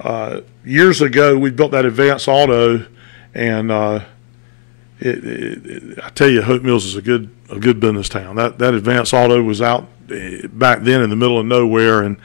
uh, years ago, we built that Advance Auto and, uh, it, it, it, I tell you, Hope Mills is a good, a good business town. That, that Advance Auto was out eh, back then in the middle of nowhere and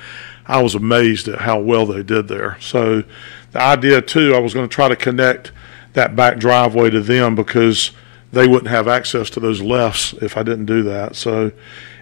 I was amazed at how well they did there. So the idea too, I was going to try to connect that back driveway to them because they wouldn't have access to those lefts if I didn't do that. So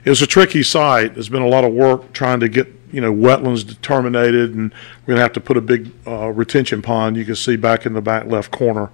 it was a tricky site. There's been a lot of work trying to get you know wetlands determinated, and we're gonna have to put a big uh, retention pond. You can see back in the back left corner.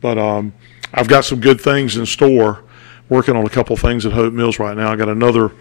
But um, I've got some good things in store. Working on a couple things at Hope Mills right now. I got another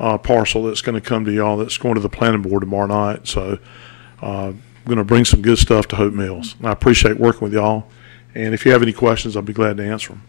uh, parcel that's going to come to y'all. That's going to the planning board tomorrow night. So uh, going to bring some good stuff to Hope Mills. And I appreciate working with y'all. And if you have any questions, I'll be glad to answer them.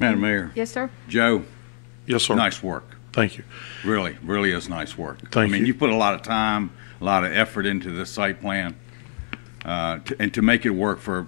Madam Mayor, Yes, sir. Joe, Yes, sir. nice work. Thank you. Really, really is nice work. Thank you. I mean, you. you put a lot of time, a lot of effort into this site plan, uh, to- and to make it work for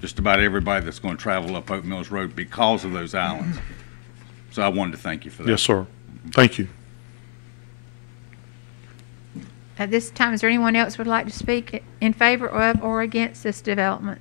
just about everybody that's going to travel up Hope Mills Road because of those islands. So I wanted to thank you for that. Yes, sir. Thank you. At this time, is there anyone else would like to speak in favor of or against this development?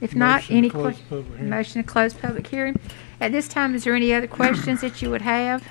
If not, Motion to any close questions? public hearing. Motion to close public hearing. At this time, is there any other questions that you would have?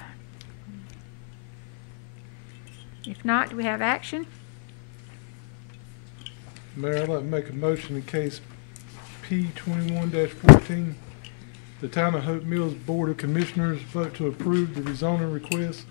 If not, do we have action? Mayor, I'd like to make a motion in case P twenty-one fourteen. The Town of Hope Mills Board of Commissioners vote to approve the rezoning request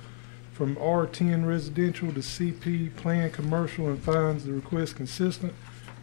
from R ten residential to CP Plan Commercial and finds the request consistent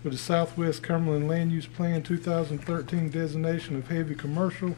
with the Southwest Cumberland Land Use Plan two thousand thirteen designation of heavy commercial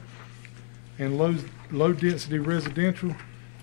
and low, low-density residential.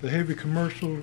The heavy commercial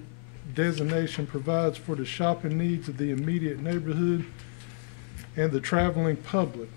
designation provides for the shopping needs of the immediate neighborhood and the traveling public.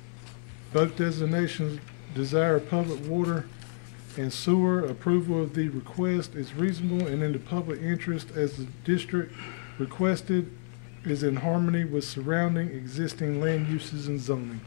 Both designations desire public water and sewer. Approval of the request is reasonable and in the public interest as the district requested is in harmony with surrounding existing land uses and zoning.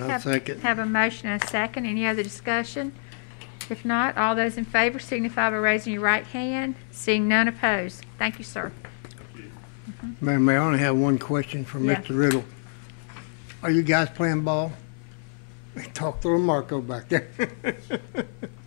I'll Have- second. Have a motion and a second. Any other discussion? If not, all those in favor signify by raising your right hand. Seeing none opposed. Thank you, sir. Mm-hmm. Mayor, Mayor, I only have one question for Yeah. Mr. Riddle. Are you guys playing ball? Talk to Marco back there.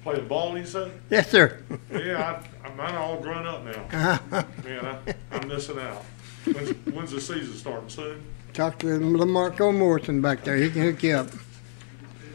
Play the ball, you said? Yes, sir. Yeah, I, I'm not all grown up now. Uh-huh. Man, I, I'm missing out. When's, when's the season starting soon? Talk to Lamarco Morrison back there. He can hook you up.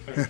Thank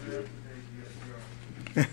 you.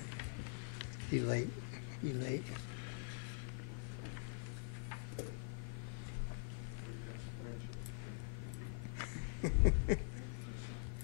He late. He late.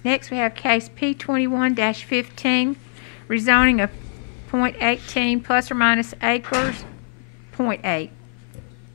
Next, we have case P twenty-one fifteen, rezoning of point eighteen plus or minus acres, point eight,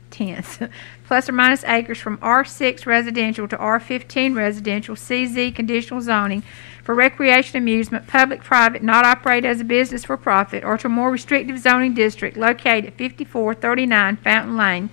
tenths, plus or minus acres from R six residential to R fifteen residential, CZ conditional zoning for recreation amusement, public, private, not operate as a business for profit, or to a more restrictive zoning district located at fifty-four thirty-nine Fountain Lane,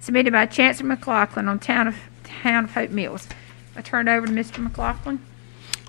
submitted by Chancellor McLaughlin on Town of, Town of Hope Mills. I turn it over to Mr. McLaughlin.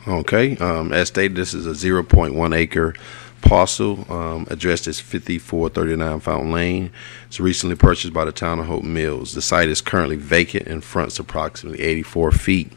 Okay, um, as stated, this is a zero point one acre parcel, um, addressed as fifty-four thirty-nine Fountain Lane. It's recently purchased by the town of Hope Mills. The site is currently vacant and fronts approximately eighty-four feet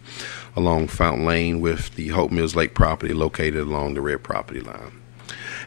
along Fountain Lane with the Hope Mills Lake property located along the red property line.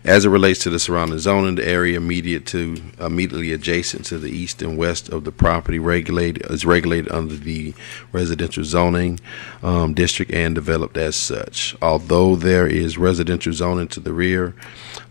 As it relates to the surrounding zoning, the area immediate to, immediately adjacent to the east and west of the property regulated, is regulated under the residential zoning um, district and developed as such. Although there is residential zoning to the rear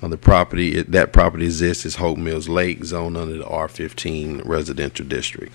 of the property, it- that property exists as Hope Mills Lake, zoned under the R15 residential district.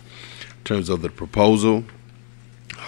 In terms of the proposal,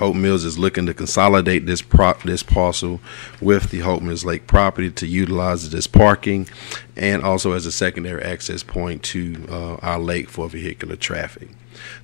Hope Mills is looking to consolidate this this parcel with the Hope Mills Lake property to utilize as parking and also as a secondary access point to uh, our lake for vehicular traffic.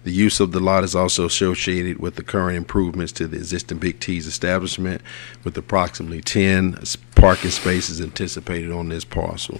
The use of the lot is also associated with the current improvements to the existing Big T's establishment with approximately 10 parking spaces anticipated on this parcel.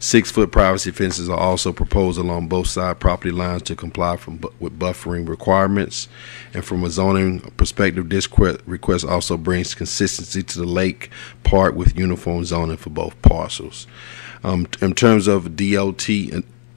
Six-foot privacy fences are also proposed along both side property lines to comply from, with buffering requirements. And from a zoning perspective, this request also brings consistency to the lake park with uniform zoning for both parcels. Um, in terms of DOT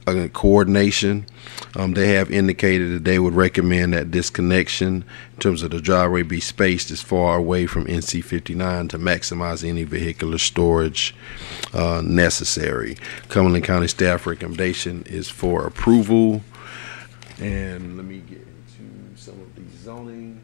uh, coordination, um, they have indicated that they would recommend that this connection, in terms of the driveway, be spaced as far away from NC 59 to maximize any vehicular storage uh, necessary. Cumberland County staff recommendation is for approval. And let me get into some of the zoning.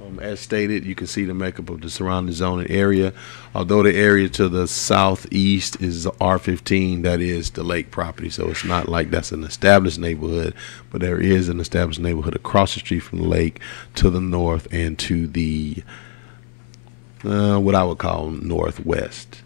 Um, as stated, you can see the makeup of the surrounding zoning area. Although the area to the southeast is R15, that is the lake property, so it's not like that's an established neighborhood, but there is an established neighborhood across the street from the lake to the north and to the uh, what I would call northwest.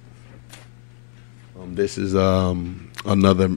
Um, this is um, another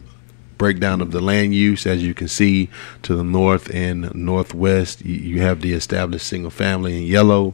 breakdown of the land use. As you can see to the north and northwest, you, have the established single family in yellow.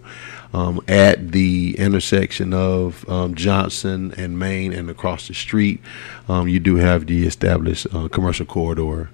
Um, at the intersection of um, Johnson and Main and across the street, um, you do have the established uh, commercial corridor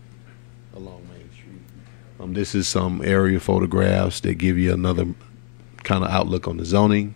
along Main Street. Um, this is some area photographs that give you another kind of outlook on the zoning.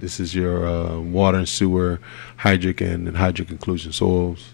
This is your uh, water and sewer, hydric and, and hydric inclusion soils.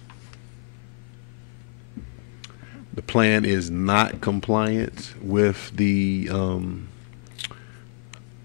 The plan is not compliant with the um,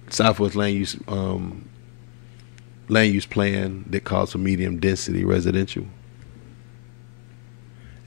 Southwest Land Use um, Land Use Plan that calls for medium density residential.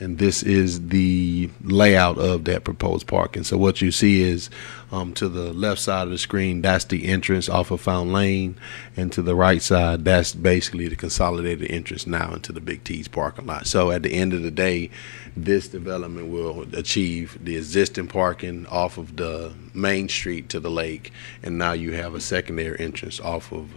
And this is the layout of that proposed parking. So what you see is um, to the left side of the screen, that's the entrance off of Fountain Lane. And to the right side, that's basically the consolidated entrance now into the Big T's parking lot. So at the end of the day, this development will achieve the existing parking off of the main street to the lake. And now you have a secondary entrance off of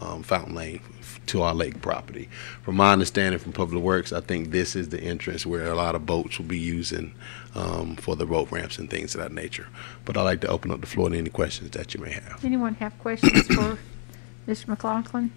um, Fountain Lane to our lake property. From my understanding from Public Works, I think this is the entrance where a lot of boats will be using um, for the boat ramps and things of that nature. But I'd like to open up the floor to any questions that you may have. Anyone have questions for Mr. McLaughlin?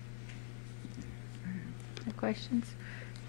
No questions?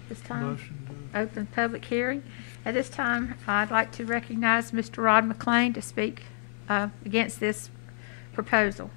At this time? Motion Open public hearing. At this time, I'd like to recognize Mr. Rod McLean to speak uh, against this proposal.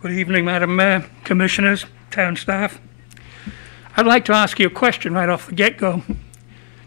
Good evening, Madam Mayor, Commissioners, town staff. I'd like to ask you a question right off the get-go.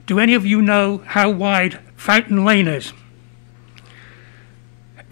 Do any of you know how wide Fountain Lane is?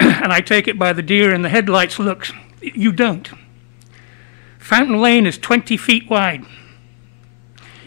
and I take it by the deer in the headlights looks. You don't. Fountain Lane is 20 feet wide.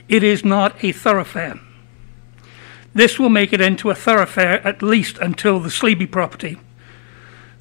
It is not a thoroughfare. This will make it into a thoroughfare at least until the Sleeby property,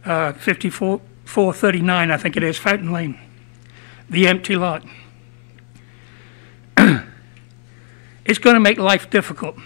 uh, 5439, I think it is, Fountain Lane, the empty lot. it's going to make life difficult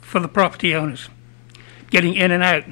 for the property owners getting in and out,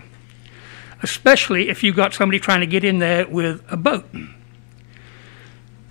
especially if you've got somebody trying to get in there with a boat.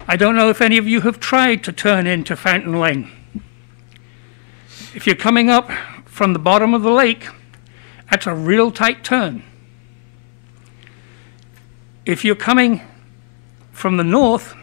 I don't know if any of you have tried to turn into Fountain Lane. If you're coming up from the bottom of the lake, that's a real tight turn. If you're coming from the north,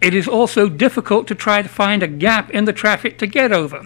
it is also difficult to try to find a gap in the traffic to get over.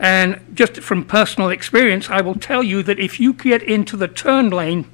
And just from personal experience, I will tell you that if you get into the turn lane,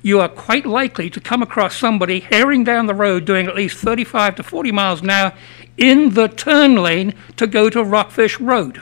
you are quite likely to come across somebody herring down the road doing at least 35 to 40 miles an hour in the turn lane to go to Rockfish Road.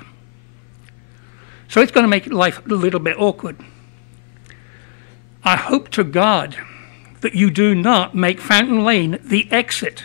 So it's going to make life a little bit awkward. I hope to God that you do not make Fountain Lane the exit.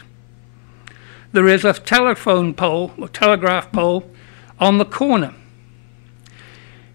There is a telephone pole, or telegraph pole, on the corner.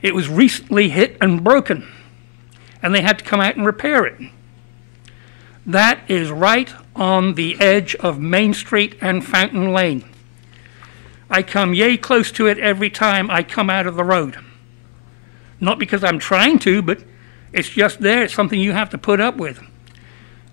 It was recently hit and broken, and they had to come out and repair it. That is right on the edge of Main Street and Fountain Lane. I come yay close to it every time I come out of the road. Not because I'm trying to, but it's just there. It's something you have to put up with.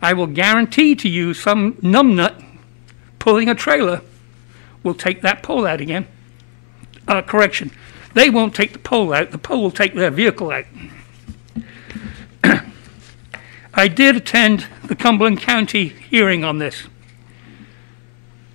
I will guarantee to you some numbnut pulling a trailer will take that pole out again. Uh, correction. They won't take the pole out. The pole will take their vehicle out. I did attend the Cumberland County hearing on this,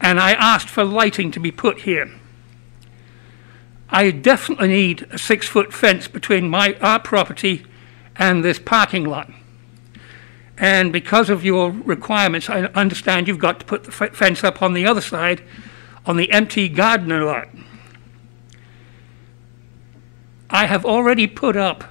and I asked for lighting to be put here. I definitely need a six-foot fence between my, our property and this parking lot. And because of your requirements, I understand you've got to put the fe- fence up on the other side, on the empty gardener lot. I have already put up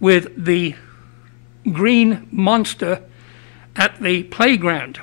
with the green monster at the playground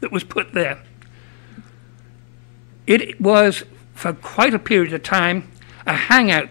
that was put there. It was, for quite a period of time, a hangout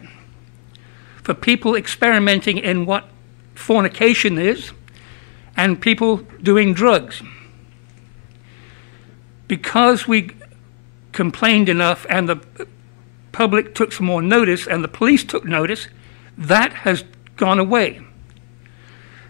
for people experimenting in what fornication is and people doing drugs. Because we complained enough and the public took some more notice and the police took notice, that has gone away.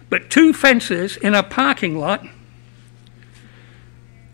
But two fences in a parking lot,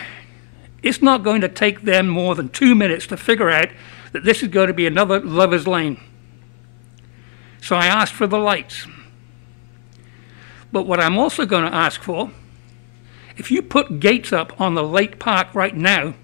it's not going to take them more than two minutes to figure out that this is going to be another lover's lane. So I asked for the lights. But what I'm also going to ask for, if you put gates up on the Lake Park right now,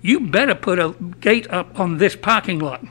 you better put a gate up on this parking lot.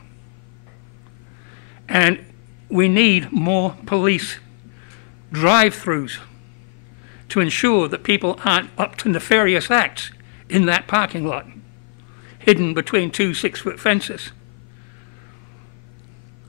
And we need more police drive-throughs to ensure that people aren't up to nefarious acts in that parking lot, hidden between two six-foot fences.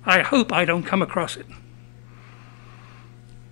I hope I don't come across it.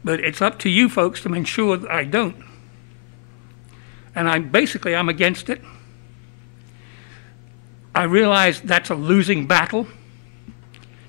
But it's up to you folks to ensure that I don't. And I'm basically I'm against it. I realize that's a losing battle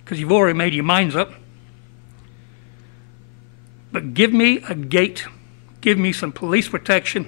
because you've already made your minds up. But give me a gate, give me some police protection,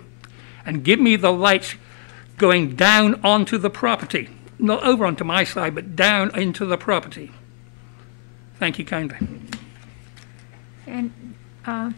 and give me the lights going down onto the property. Not over onto my side, but down into the property. Thank you kindly. And uh,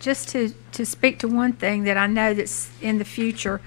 just to, to speak to one thing that I know that's in the future,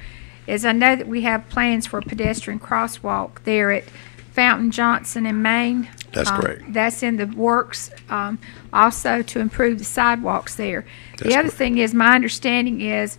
is I know that we have plans for a pedestrian crosswalk there at Fountain Johnson in Main. That's Um, correct. That's in the works, um, also to improve the sidewalks there. The That's other thing is, my understanding is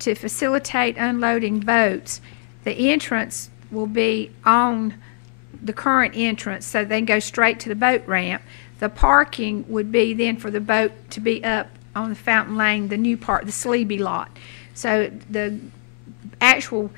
to facilitate unloading boats, the entrance will be on the current entrance, so they can go straight to the boat ramp. The parking would be then for the boat to be up on the Fountain Lane, the new part, the Sleepy lot. So the actual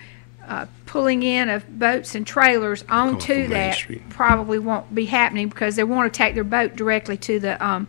uh, pulling in of boats and trailers onto from Main that Street. probably won't be happening because they want to take their boat directly to the, um,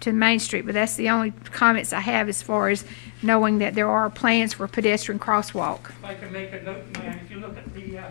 to Main Street. But that's the only comments I have as far as knowing that there are plans for a pedestrian crosswalk. If I can make a note, man, if you look at the uh,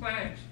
plans, the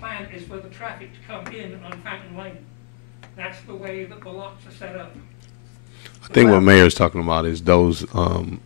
plan is for the traffic to come in on Fountain Lane. That's the way that the lots are set up. I think what Mayor is talking about is those um,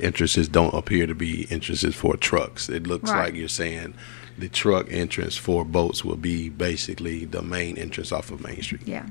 entrances don't appear to be entrances for trucks. It looks Right. like you're saying the truck entrance for boats will be basically the main entrance off of Main Street. Yeah.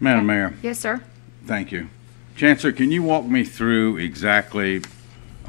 Madam Mayor, Yes, sir. thank you. Chancer, can you walk me through exactly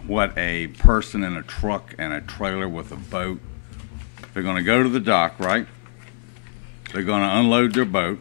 what a person in a truck and a trailer with a boat, they're gonna go to the dock, right? They're gonna unload their boat,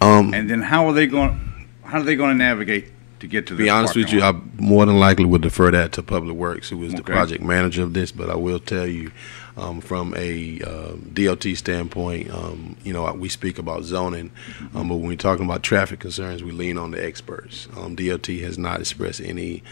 Um, and then how are they going, how are they gonna navigate to get to to this be honest with you, lot? I more than likely would defer that to Public Works, who is the project manager of this. But I will tell you, um, from a uh, DOT standpoint, um, you know, we speak about zoning, um, but when we're talking about traffic concerns, we lean on the experts. Um, DOT has not expressed any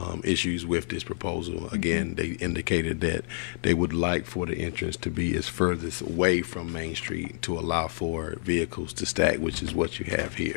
um, issues with this proposal. Again, they indicated that they would like for the entrance to be as furthest away from Main Street to allow for vehicles to stack, which is what you have here.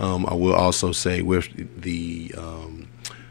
Um, I will also say with the um,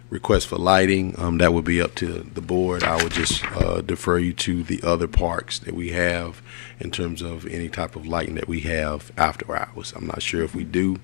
request for lighting, um, that would be up to the board. I would just uh, defer you to the other parks that we have in terms of any type of lighting that we have after hours. I'm not sure if we do,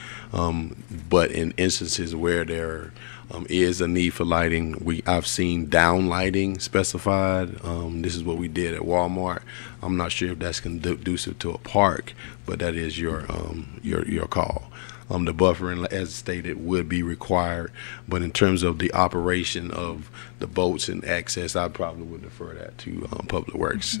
um, but in instances where there um, is a need for lighting, we I've seen down lighting specified. Um, this is what we did at Walmart. I'm not sure if that's conducive to a park, but that is your um, your your call. Um, the buffering, as stated, would be required, but in terms of the operation of the boats and access, I probably would defer that to um, Public Works,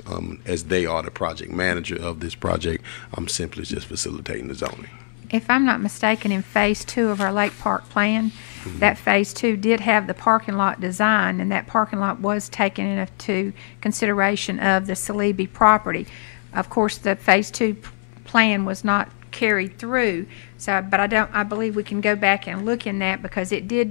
um, as they are the project manager of this project. I'm simply just facilitating the zoning. if I'm not mistaken, in phase two of our Lake Park plan, that phase two did have the parking lot design, and that parking lot was taken into consideration of the Salibi property. Of course, the phase two plan was not carried through, so, but I don't, I believe we can go back and look in that because it did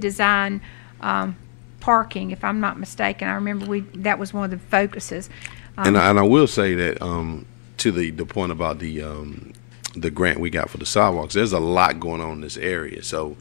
design, um, parking, if I'm not mistaken. I remember we, that was one of the focuses. And Um, I, and I will say that um, to the the point about the um, the grant we got for the sidewalks, there's a lot going on in this area. So,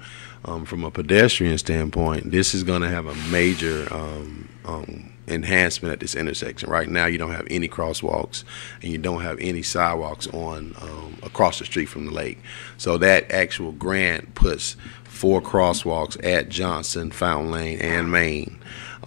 um, from a pedestrian standpoint, this is going to have a major um, um, enhancement at this intersection. Right now, you don't have any crosswalks, and you don't have any sidewalks on um, across the street from the lake. So that actual grant puts four crosswalks at Johnson, Fountain Lane, and Main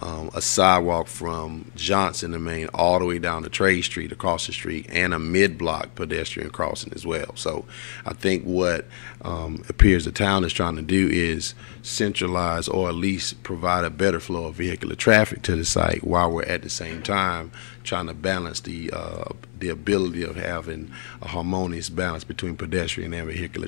um, a sidewalk from Johnson to Main all the way down to Trade Street across the street, and a mid-block pedestrian crossing as well. So, I think what um, appears the town is trying to do is centralize or at least provide a better flow of vehicular traffic to the site while we're at the same time trying to balance the uh, the ability of having a harmonious balance between pedestrian and vehicular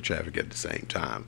traffic at the same time.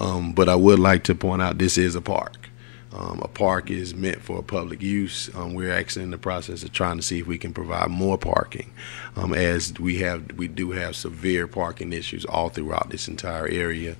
Um, but I would like to point out this is a park. Um, a park is meant for public use. Um, we're actually in the process of trying to see if we can provide more parking, um, as we have we do have severe parking issues all throughout this entire area.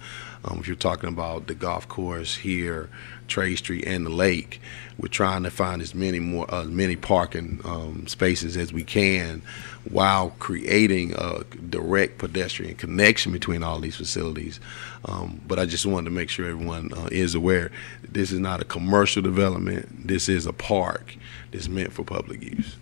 Um, if you're talking about the golf course here, Trade Street, and the lake, we're trying to find as many more uh, many parking um, spaces as we can, while creating a direct pedestrian connection between all these facilities. Um, but I just wanted to make sure everyone uh, is aware this is not a commercial development. This is a park that's meant for public use.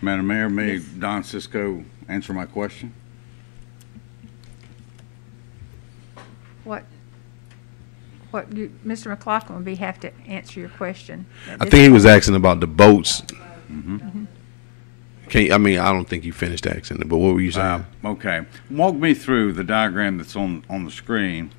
Madam Mayor, may Don Sisko answer my question? What, what, you- Mr. McLaughlin would be, have to answer your question. I think he was asking about the boats. Mhm. Can I mean, I don't think you finished asking it, but what were you saying? Uh, Okay. Walk me through the diagram that's on, on the screen.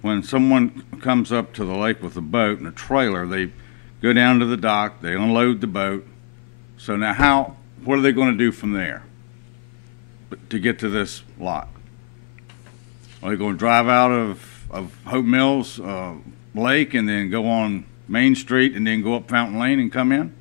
When someone comes up to the lake with a boat and a trailer, they go down to the dock, they unload the boat. So now how, what are they going to do from there to get to this lot? Are they going to drive out of, of Hope Mills uh, Lake and then go on Main Street and then go up Fountain Lane and come in?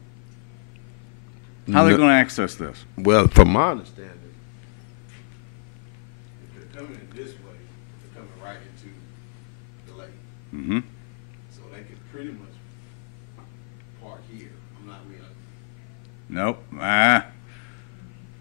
How are they No. going to access this? Well, from my understanding, if they're coming in this way, they're coming right into the lake. Mm-hmm. So they can pretty much park here. I'm not really. Nope. Ah.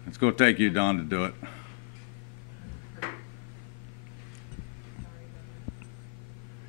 It's gonna take you, Don, to do it.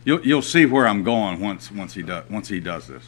You'll, you'll see where I'm going once, once he does, once he does this.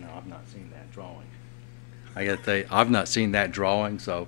No, I've not seen that drawing. I gotta tell you, I've not seen that drawing, so,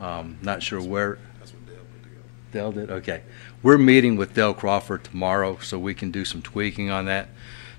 um, not sure where. That's what Dale put together. Dell did, okay. We're meeting with Dell Crawford tomorrow, so we can do some tweaking on that.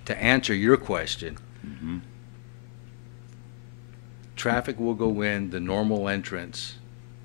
To answer your question, traffic will go in the normal entrance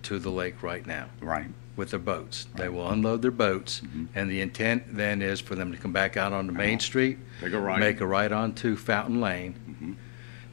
to the lake right now. Right. With their boats. They will unload their boats, Mm-hmm. and the intent then is for them to come back out onto Main Street. Take a right. Make a right onto Fountain Lane.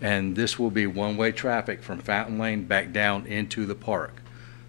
And this will be one-way traffic from Fountain Lane back down into the park.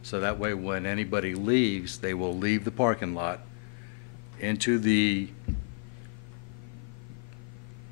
So that way, when anybody leaves, they will leave the parking lot into the,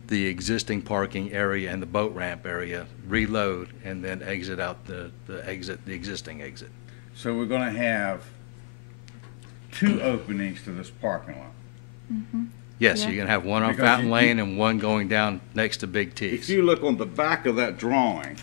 the existing parking area and the boat ramp area, reload, and then exit out the, the exit, the existing exit. So we're gonna have two openings to this parking lot. Mm-hmm. Yes, Yeah. you can have one on Because Fountain you- Lane and one going down next to Big T. If T's. you look on the back of that drawing,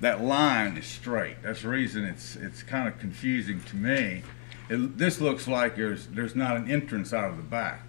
that line is straight. That's the reason it's, it's kind of confusing to me. It, this looks like there's, there's not an entrance out of the back.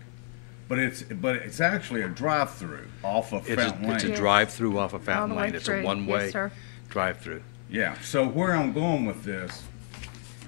But it's, but it's actually a drive-through off of It's Fountain a, it's a Lane. drive-through off of Fountain way Lane. It's through. a Yes, one-way sir. drive-through. Yeah, so where I'm going with this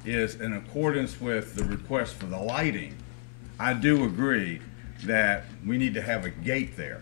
is in accordance with the request for the lighting. I do agree that we need to have a gate there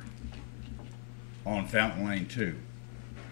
on Fountain Lane two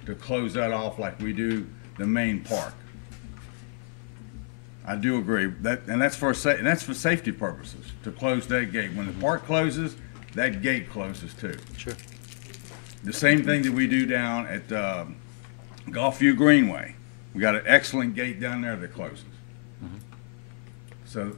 to close that off like we do the main park. I do agree that, and that's for sa- and that's for safety purposes to close that gate. When the park closes, that gate closes too. Sure. The same thing that we do down at um, Golfview Greenway. We We got an excellent gate down there that closes. So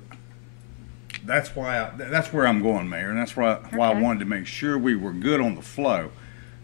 that's why, I- that's where I'm going, Mayor, and that's why, why I Okay. wanted to make sure we were good on the flow.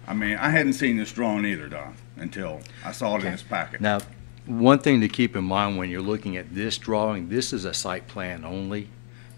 I mean, I hadn't seen this drawing either, Don, until I saw it in this packet. Now, one thing to keep in mind when you're looking at this drawing, this is a site plan only.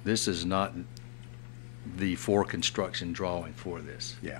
This is not the for construction drawing for this. Yeah.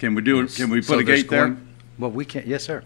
Can we do it, can we So put a there's gate there? going- Well, we can't, yes, sir.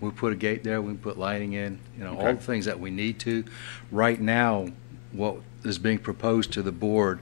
We put a gate there, we can put lighting in, you know, all Okay. the things that we need to. Right now, what is being proposed to the board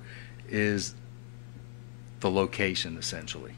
is the location essentially.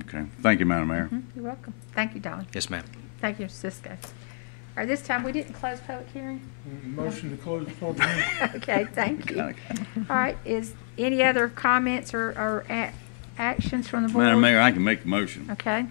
Okay, thank you, Madam Mayor. Mhm, You're welcome. Thank you, Don. Yes, ma'am. Thank you, Sisko. All right, this time, we didn't close public hearing? Motion to close public hearing. Okay, thank you. All right, is any other comments or, or a- actions from the board? Madam Mayor, I can make the motion. Okay,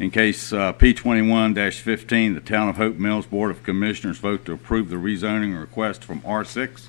In case uh, P twenty-one fifteen, the Town of Hope Mills Board of Commissioners vote to approve the rezoning request from R six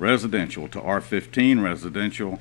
residential to R fifteen residential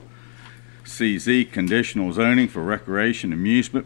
CZ conditional zoning for recreation amusement,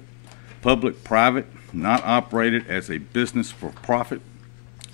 public, private, not operated as a business for profit,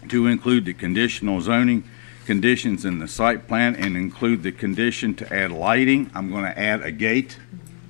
to include the conditional zoning conditions in the site plan and include the condition to add lighting. I'm going to add a gate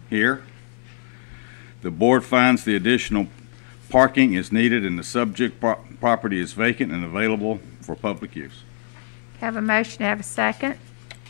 here. The board finds the additional parking is needed and the subject pro- property is vacant and available for public use. have a motion, have a second?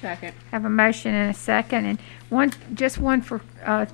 Second. Have a motion and a second, and one, just one for, uh,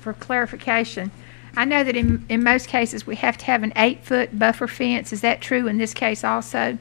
for clarification. I know that in, in most cases, we have to have an eight-foot buffer fence. Is that true in this case also?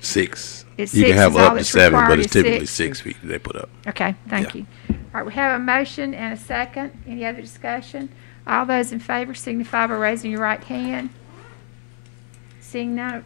Six. It's You can six have is all up to that's seven, required but it's is typically six. six feet they put up. Okay, thank Yeah. you. All right, we have a motion and a second. Any other discussion? All those in favor signify by raising your right hand. Seeing none,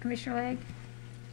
Commissioner Legg,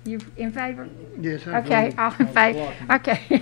you in favor? Yes, I Okay, voted. all in favor, okay.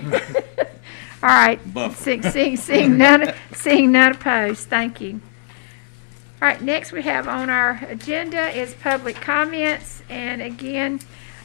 All right, Buffer. seeing, seeing, seeing none, seeing none opposed, thank you. All right, next we have on our agenda is public comments, and again,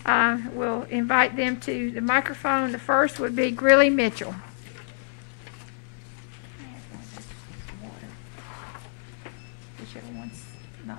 uh, we'll invite them to the microphone. The first would be Greeley Mitchell. Not.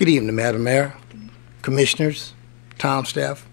Good evening, Madam Mayor, Commissioners, town staff.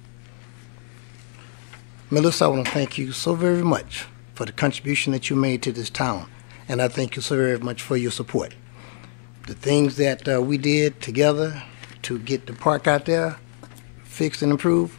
Melissa, I want to thank you so very much for the contribution that you made to this town, and I thank you so very much for your support. The things that uh, we did together to get the park out there fixed and improved,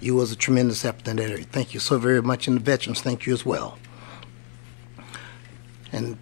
you was a tremendous effort in that area. Thank you so very much, and the veterans, thank you as well. And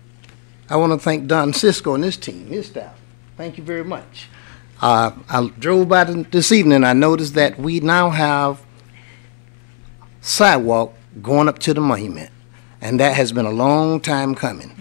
I want to thank Don Sisko and his team, his staff. Thank you very much. Uh, I drove by th- this evening. I noticed that we now have sidewalk going up to the monument, and that has been a long time coming.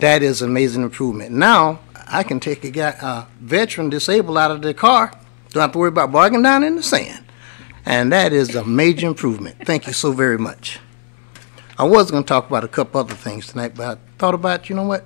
That is an amazing improvement. Now I can take a guy, uh, veteran disabled out of their car. Don't have to worry about bogging down in the sand, and that is a major improvement. Thank you so very much. I was going to talk about a couple other things tonight, but I thought about, you know what?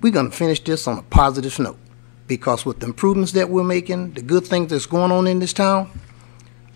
We're going to finish this on a positive note because with the improvements that we're making, the good things that's going on in this town,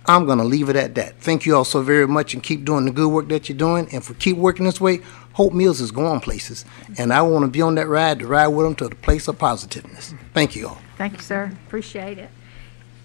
I'm going to leave it at that. Thank you all so very much and keep doing the good work that you're doing. And if we keep working this way, Hope Mills is going places. And I want to be on that ride to ride with them to the place of positiveness. Thank you all. Thank you, sir. Appreciate it.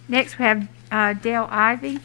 Next, we have uh, Dale Ivy.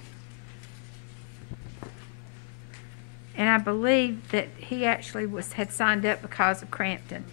And I believe that he actually was, had signed up because of Crampton.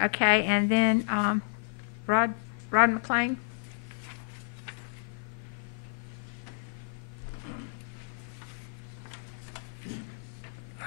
Okay, and then um, Rod, Rod McLean.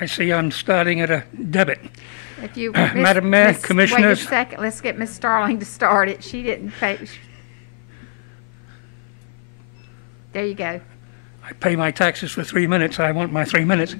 I see I'm starting at a debit. If you, Madam Mayor, Miss- Wait a second, let's get Miss Starling to start it. She didn't pay. There you go. I pay my taxes for three minutes. I want my three minutes.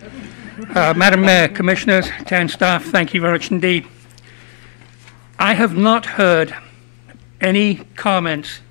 Uh, Madam Mayor, Commissioners, town staff, thank you very much indeed. I have not heard any comments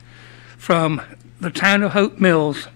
from the town of Hope Mills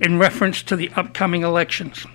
in reference to the upcoming elections.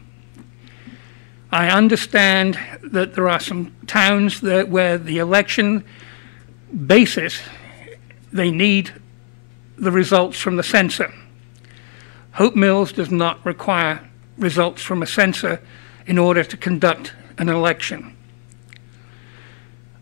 I understand that there are some towns that where the election basis, they need the results from the census. Hope Mills does not require results from a censor in order to conduct an election.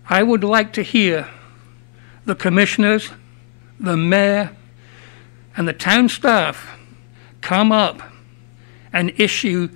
I would like to hear the commissioners, the mayor, and the town staff come up and issue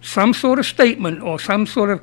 some sort of statement or some sort of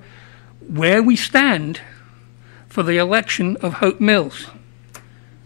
where we stand for the election of Hope Mills.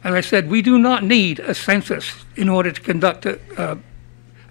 As I said, we do not need a census in order to conduct a, uh,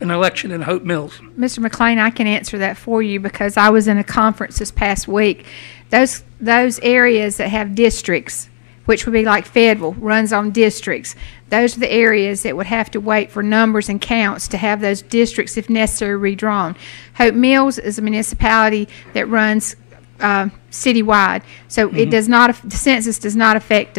an election in Hope Mills. Mr. McLean, I can answer that for you because I was in a conference this past week. Those those areas that have districts, which would be like federal, runs on districts. Those are the areas that would have to wait for numbers and counts to have those districts, if necessary, redrawn. Hope Mills is a municipality that runs uh, citywide, so it Mhm. does not. The census does not affect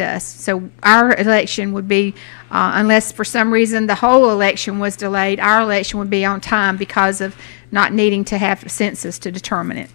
us. So our election would be, uh, unless for some reason the whole election was delayed, our election would be on time because of not needing to have a census to determine it.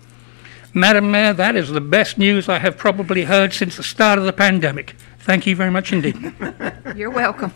Madam Mayor, that is the best news I have probably heard since the start of the pandemic. Thank you very much indeed. You're welcome.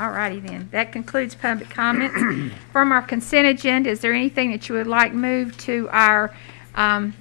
All righty then. That concludes public comments. From our consent agenda, is there anything that you would like moved to our um,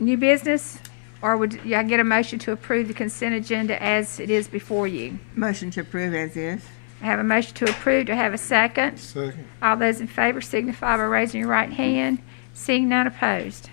new business? Or would I get a motion to approve the consent agenda as it is before you? Motion to approve as is. I have a motion to approve. Do I have a second? Second. All those in favor signify by raising your right hand. Seeing none opposed.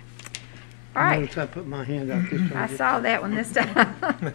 All right. Notice I put my hand out this time. I saw that one this time.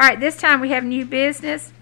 All right, this time we have new business,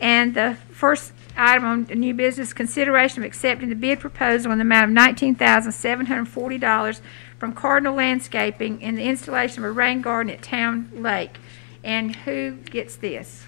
and the first item on the new business, consideration of accepting the bid proposal in the amount of nineteen thousand seven hundred and forty dollars from Cardinal Landscaping in the installation of a rain garden at Town Lake. And who gets this?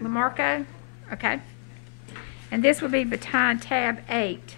Lamarco? Okay. And this will be behind tab eight.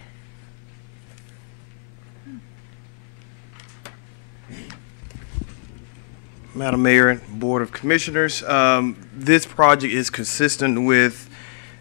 Madam Mayor and Board of Commissioners, um, this project is consistent with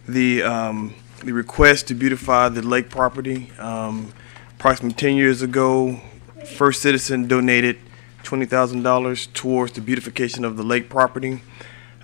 the, um, the request to beautify the lake property. Um, approximately ten years ago, First Citizen donated twenty thousand dollars towards the beautification of the lake property.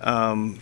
Um,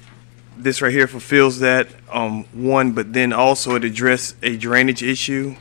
this right here fulfills that, um, one, but then also it addressed a drainage issue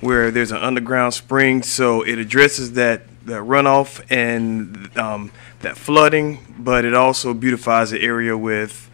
where there's an underground spring, so it addresses that, that runoff and, um, that flooding, but it also beautifies the area with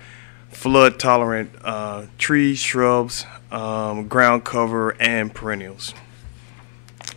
flood tolerant, uh, trees, shrubs, um, ground cover, and perennials.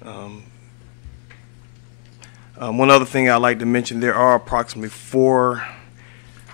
Um, um, one other thing I'd like to mention, there are approximately four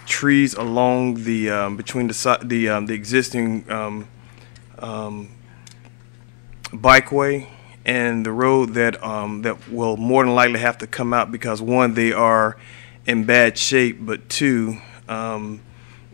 trees along the, um, between the, the, um, the existing, um, bikeway and the road that, that will more than likely have to come out because one, they are in bad shape, but two, um,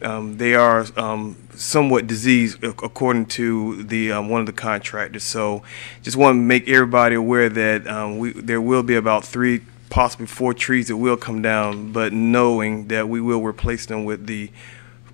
um, they are, um, somewhat diseased according to the, um, one of the contractors. So just want to make everybody aware that, um, we, there will be about three, possibly four trees that will come down, but knowing that we will replace them with the,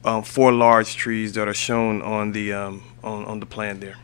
um, four large trees that are shown on the, um, on, on the plan there.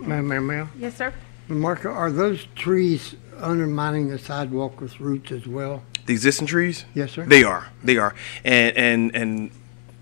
Madam Mayor, Mayor? Yes, sir? Marco, are those trees undermining the sidewalk with roots as well? The existing trees? Yes, sir. They are. They are. And and and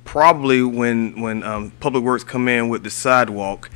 probably when when um, Public Works come in with the sidewalk,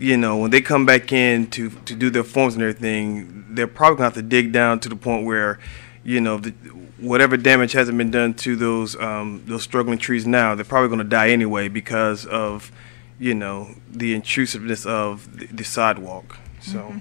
you know, when they come back in to to do their forms and everything, they're probably gonna have to dig down to the point where, you know, the, whatever damage hasn't been done to those um, those struggling trees now, they're probably gonna die anyway because of, you know, the intrusiveness of the, the sidewalk. So.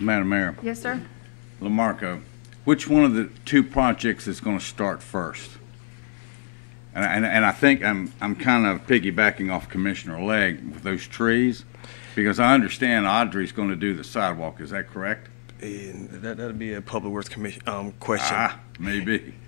Madam Mayor, Yes, sir? Lamarco, which one of the two projects is going to start first? And, and, and I think I'm, I'm kind of piggybacking off Commissioner Legg with those trees, because I understand Autry's going to do the sidewalk, is that correct? And that, that'd be a Public Works Commission, um, question. Ah, maybe.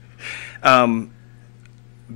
Um,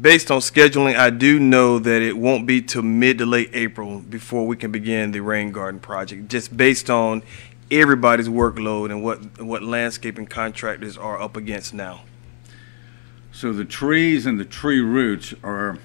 based on scheduling, I do know that it won't be till mid to late April before we can begin the rain garden project, just based on everybody's workload and what, what landscaping contractors are up against now. So the trees and the tree roots are,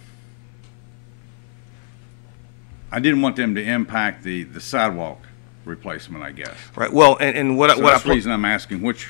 I didn't want them to impact the, the sidewalk replacement, I guess. Right, well, and, and what, I- So what I. that's the pl- reason I'm asking which,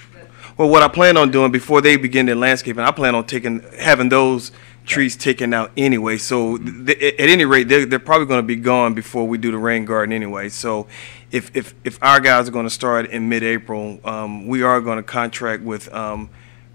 Well, what I plan on doing before they begin their landscaping, I plan on taking, having those trees taken out anyway. So th- at any rate, they're, they're probably going to be gone before we do the rain garden anyway. So if, if, if our guys are going to start in mid-April, um, we are going to contract with, um,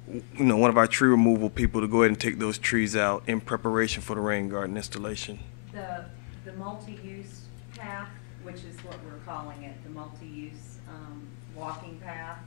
you know, one of our tree removal people to go ahead and take those trees out in preparation for the rain garden installation. The, the multi-use path, which is what we're calling it, the multi-use, um, walking path.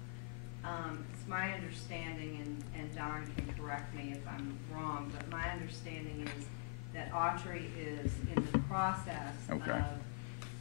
Um, it's my understanding, and, and Don can correct me if I'm wrong, but my understanding is that Autry is in the process of, Okay.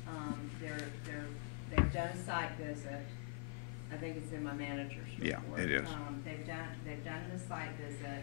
um, they're, they're, they've done a site visit. I think it's in my manager's Yeah, report. it is. Um, they've done, they've done the site visit.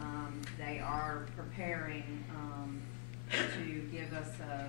Um, they are preparing, um, to give us a,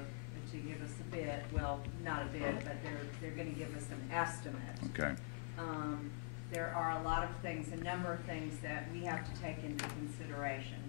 to give us a bid, well, not a bid, but they're, they're gonna give us an estimate. Okay. Um, there are a lot of things, a number of things that we have to take into consideration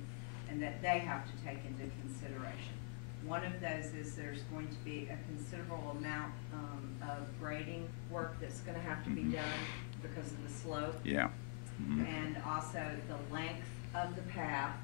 and that they have to take into consideration. One of those is there's going to be a considerable amount, um, of grading work that's gonna have to be Mhm. done because of the slope Yeah. Mhm. and also the length of the path,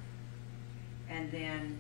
and then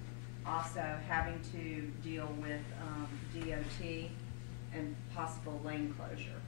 also having to deal with um, DOT and possible lane closure.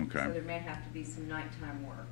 Okay. So there may have to be some nighttime work,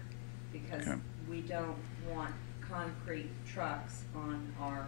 because Okay. we don't want concrete trucks on our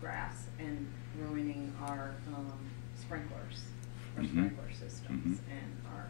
grass and ruining our um, sprinklers, our Mhm. sprinkler systems Mhm. and our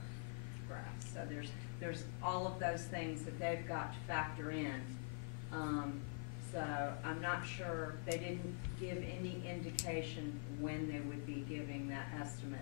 grass. So there's, there's all of those things that they've got to factor in. Um, so I'm not sure, they didn't give any indication when they would be giving that estimate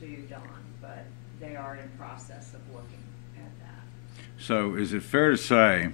to Don, but they are in process of looking at that. So is it fair to say,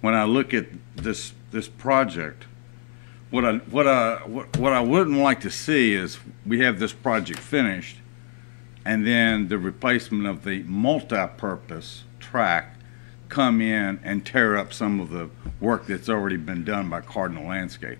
when I look at this, this project, what I, what I, what what I wouldn't like to see is we have this project finished and then the replacement of the multi-purpose track come in and tear up some of the work that's already been done by Cardinal Landscaping.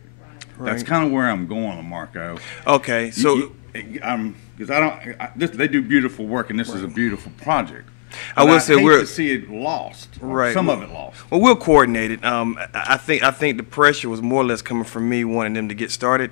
That's kind of where I'm going, Marco. Okay, so- You- you- I'm, because I don't, I, this, they do beautiful work and this is a beautiful project. I will I'd say we're going to see it lost, right. some of it lost. Well, we'll coordinate it. Um, I I think I think the pressure was more or less coming from me wanting them to get started,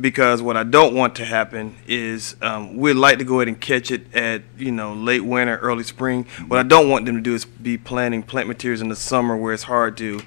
because what I don't want to happen is um, we'd like to go ahead and catch it at you know late winter, early spring. What I don't want them to do is be planting plant materials in the summer where it's hard to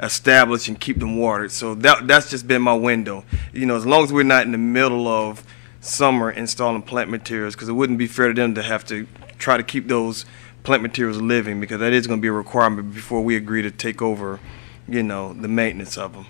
establish and keep them watered. So that that's just been my window. You know, as long as we're not in the middle of summer installing plant materials, because it wouldn't be fair to them to have to try to keep those plant materials living, because that is going to be a requirement before we agree to take over, you know, the maintenance of them.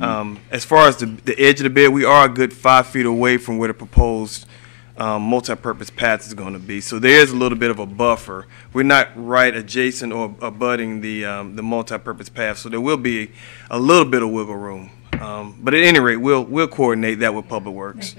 Um, as far as the, the edge of the bed, we are a good five feet away from where the proposed um, multi-purpose path is going to be. So there is a little bit of a buffer. We're not right adjacent or abutting the um, the multi-purpose path, so there will be a little bit of wiggle room. Um, but at any rate, we'll we'll coordinate that with Public Works.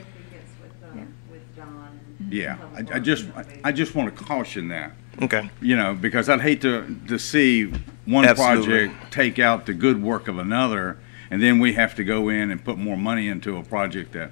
Yeah, I, I just, I just want to caution that. Okay. You know, because I'd hate to, to see one Absolutely. project take out the good work of another, and then we have to go in and put more money into a project that,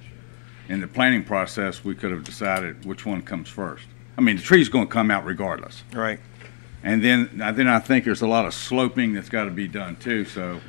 in the planning process, we could have decided which one comes first. I mean, the tree's gonna come out regardless. Right. And then, uh, then I think there's a lot of sloping that's gotta be done too, so,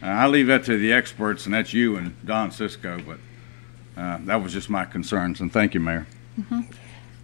uh, I leave that to the experts, and that's you and Don Sisko, but, uh, that was just my concerns, and thank you, Mayor.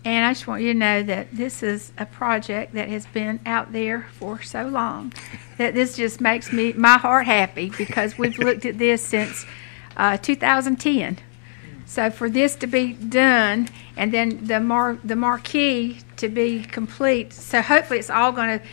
And I just want you to know that this is a project that has been out there for so long that this just makes me my heart happy because we've looked at this since uh, 2010. So for this to be done and then the mar the marquee to be complete, so hopefully it's all going to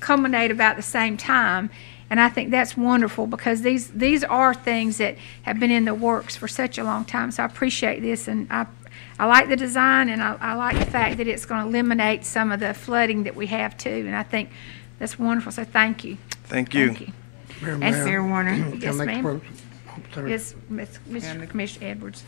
culminate about the same time. And I think that's wonderful because these these are things that have been in the works for such a long time. So I appreciate this and I I like the design and I, I like the fact that it's going to eliminate some of the flooding that we have too. And I think that's wonderful. So thank you. Thank you. Thank you. Mayor, And- Mayor, Mayor Warner. can I Yes, make ma'am. oh. Yes, Ms. Mr. Commissioner Edwards.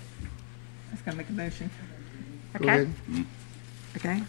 I was gonna make a motion. Go Okay. ahead. Okay.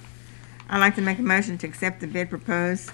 I'd like to make a motion to accept the bid proposed,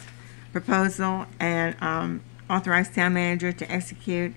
proposal and, um, authorize town manager to execute,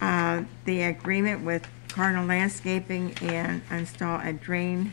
uh, the agreement with Cardinal Landscaping and install a drain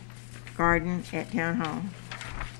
garden at Town Hall.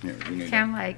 Yeah, we need Town Lake.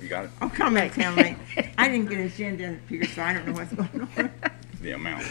You got it? Oh, comment, Town Lake. I didn't get an agenda, Peter, so I don't know what's going on. the amount.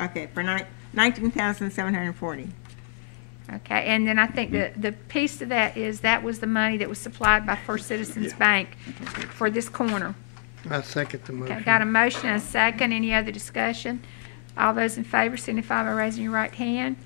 Okay, for nine, nineteen thousand seven hundred and forty. Okay, and then I think the, hmm. the piece of that is that was the money that was supplied by First Citizens Bank for this corner. I second the Okay, motion. got a motion and a second. Any other discussion? All those in favor signify by raising your right hand.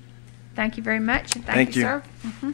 Thank you very much, and thank Thank you, you. sir. Mhm.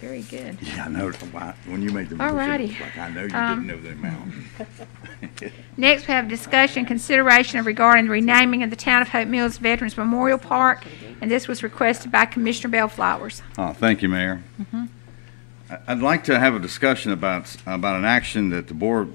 Very good. Yeah, I know, why- when you made the motion, righty. it's like, I know you Um, didn't know the amount. Next, we have discussion, consideration of regarding the renaming of the Town of Hope Mills Veterans Memorial Park, and this was requested by Commissioner Bellflowers. Oh, thank you, Mayor. I- I'd like to have a discussion about, about an action that the board,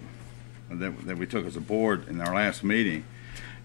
that, that we took as a board in our last meeting.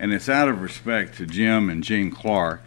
And it's out of respect to Jim and Jean Clark.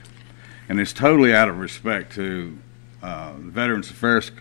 And it's totally out of respect to, uh, Veterans Affairs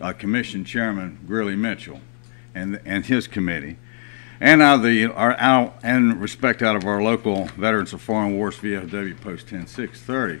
uh, Commission Chairman Greeley Mitchell and, and his committee. And out of the, our, out, and respect out of our local Veterans of Foreign Wars VFW Post 10630.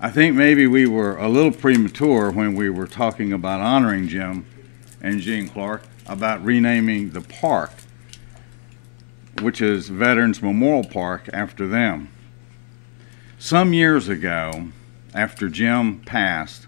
I think maybe we were a little premature when we were talking about honoring Jim and Jean Clark about renaming the park, which is Veterans Memorial Park after them. Some years ago, after Jim passed,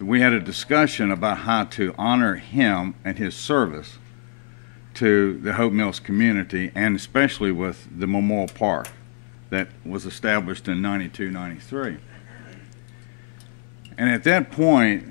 we had a discussion about how to honor him and his service to the Hope Mills community and especially with the Memorial Park that was established in 92, 93. And at that point,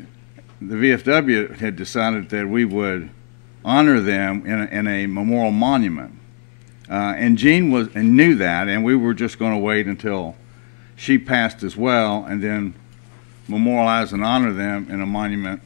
the VFW had decided that we would honor them in a, in a memorial monument. Uh, and Jean was and knew that, and we were just going to wait until she passed as well, and then memorialize and honor them in a monument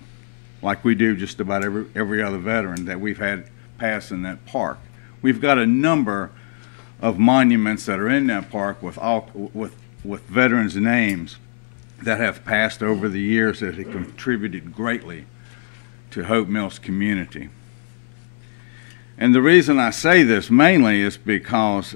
like we do just about every every other veteran that we've had pass in that park. We've got a number of monuments that are in that park with all with with veterans' names that have passed over the years that have contributed greatly to Hope Mills community. And the reason I say this mainly is because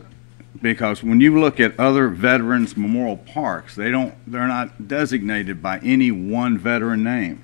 because when you look at other veterans memorial parks, they don't they're not designated by any one veteran name.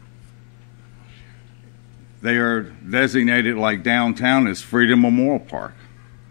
They are designated like downtown as Freedom Memorial Park.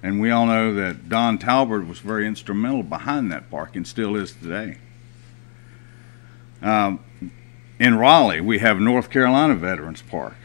And we all know that Don Talbert was very instrumental behind that park and still is today. Um, in Raleigh, we have North Carolina Veterans Park.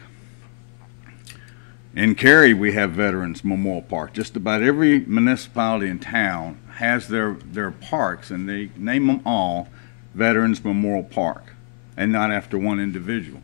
In Cary, we have Veterans Memorial Park. Just about every municipality in town has their, their parks, and they name them all Veterans Memorial Park, and not after one individual.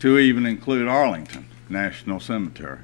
To even include Arlington National Cemetery.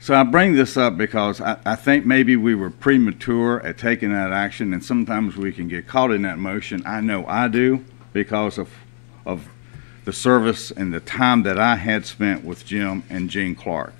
So I bring this up because I, I think maybe we were premature at taking that action, and sometimes we can get caught in that motion. I know I do because of, of the service and the time that I had spent with Jim and Jean Clark.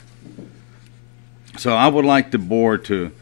So I would like the board to,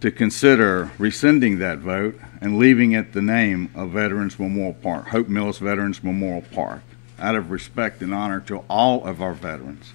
to consider rescinding that vote and leaving it the name of Veterans Memorial Park, Hope Mills Veterans Memorial Park, out of respect and honor to all of our veterans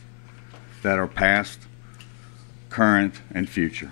that are past, current, and future.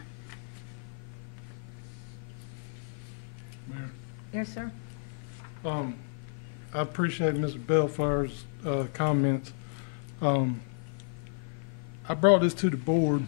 Yes, sir. Um, I appreciate Mr. Bellflower's, uh, comments. Um, I brought this to the board.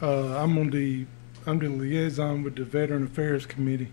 Uh, I'm on the, I'm the liaison with the Veteran Affairs Committee.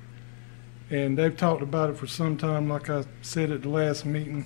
And they've talked about it for some time, like I said at the last meeting.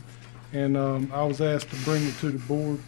And, um, I was asked to bring it to the board,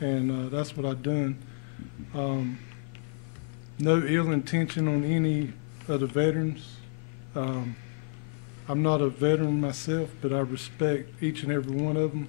and, uh, that's what I've done. Um, no ill intention on any of the veterans. Um, I'm not a veteran myself, but I respect each and every one of them.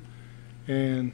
And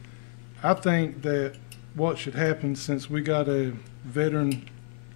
I think that what should happen since we got a Veteran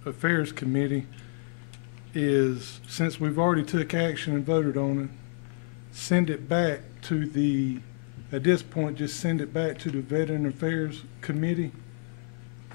Affairs Committee is, since we've already took action and voted on it, send it back to the, at this point, just send it back to the Veteran Affairs Committee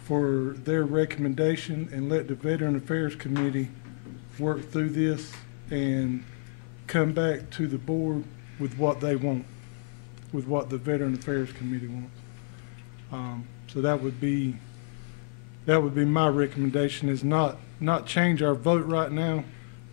for their recommendation and let the Veteran Affairs Committee work through this and come back to the board with what they want, with what the Veteran Affairs Committee wants. Um, so that would be, that would be my recommendation is not, not change our vote right now,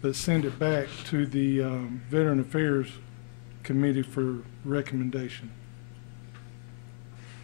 but send it back to the, um, Veteran Affairs Committee for recommendation.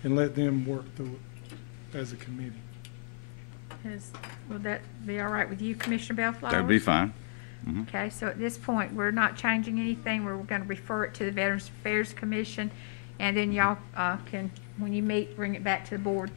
And let them work through it as a committee. Is, would that be all right with you, Commissioner Bellflower? That'd be fine. Mhm. Okay, so at this point, we're not changing anything. We're gonna refer it to the Veterans Affairs Commission, and then y'all, uh, can, when you meet, bring it back to the board.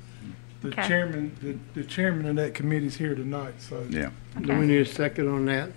The Okay. chairman, the, the chairman of that committee's here tonight, so. Yeah. Do we need a second on that?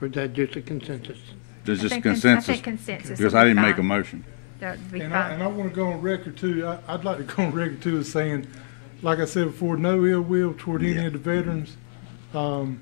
Or is that just a consensus? There's I just think con- I consensus. think consensus Because will I be didn't make a fine. motion. That'd be And I, fine. and I wanna go on record too, I, I'd like to go on record too as saying, like I said before, no ill will toward any of the veterans. Um,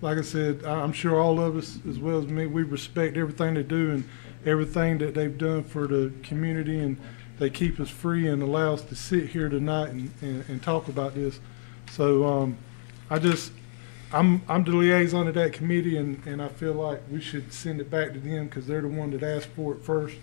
like I said, I, I'm sure all of us, as well as me, we respect everything they do and everything that they've done for the community and they keep us free and allow us to sit here tonight and, and, and talk about this. So, um, I just, I'm, I'm the liaison to that committee and, and I feel like we should send it back to them because they're the one that asked for it first.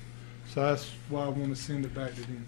So that's why I want to send it back to them.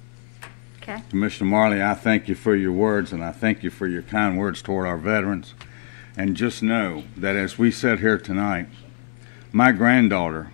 Okay. Commissioner Marley, I thank you for your words, and I thank you for your kind words toward our veterans. And just know that as we sit here tonight, my granddaughter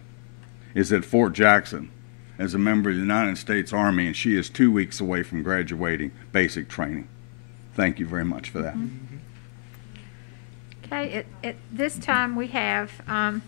is at Fort Jackson as a member of the United States Army, and she is two weeks away from graduating basic training. Thank you very much for that. Okay, at, at this time, we have, um,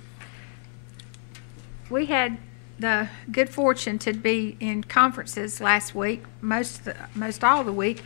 we had the good fortune to be in conferences last week, most, most all the week.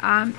Um,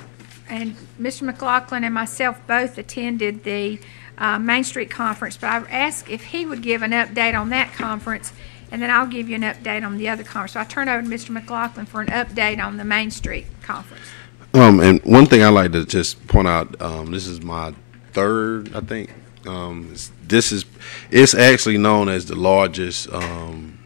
and Mr. McLaughlin and myself both attended the, uh, Main Street Conference, but I asked if he would give an update on that conference, and then I'll give you an update on the other conference. So I turn over to Mr. McLaughlin for an update on the Main Street Conference. Um, and one thing I like to just point out, um, this is my third, I think. Um, this is, it's actually known as the largest um,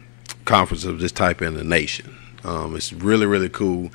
conference of this type in the nation. Um, it's really, really cool,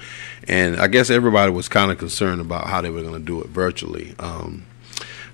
and I guess everybody was kind of concerned about how they were going to do it virtually. Um,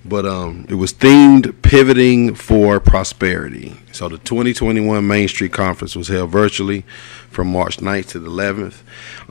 but um, it was themed pivoting for prosperity. So the 2021 Main Street Conference was held virtually from March 9th to the 11th.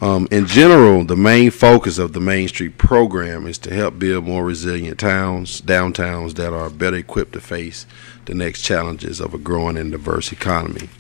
Um, in general, the main focus of the Main Street program is to help build more resilient towns, downtowns that are better equipped to face the next challenges of a growing and diverse economy.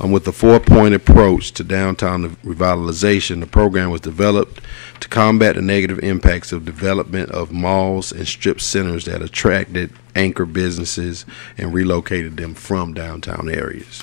Um, with a four-point approach to downtown revitalization, the program was developed to combat the negative impacts of development of malls and strip centers that attracted anchor businesses and relocated them from downtown areas.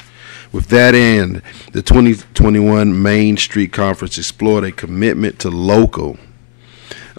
With that end, the 2021 Main Street Conference explored a commitment to local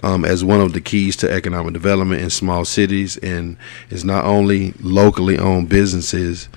um, as one of the keys to economic development in small cities and is not only locally owned businesses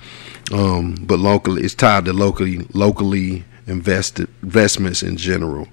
um, but locally it's tied to locally locally invested investments in general.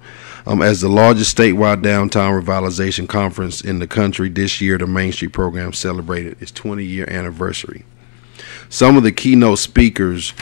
Um, as the largest statewide downtown revitalization conference in the country this year, the Main Street program celebrated its 20 year anniversary. Some of the keynote speakers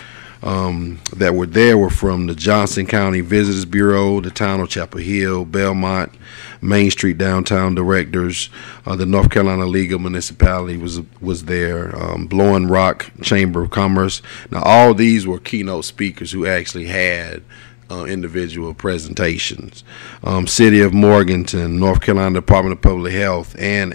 um, that were there were from the Johnston County Visitors Bureau, the town of Chapel Hill, Belmont, Main Street Downtown Directors, uh, the North Carolina League of Municipality was was there, um, Blowing Rock Chamber of Commerce. Now, all these were keynote speakers who actually had uh, individual presentations. Um, City of Morganton, North Carolina Department of Public Health, and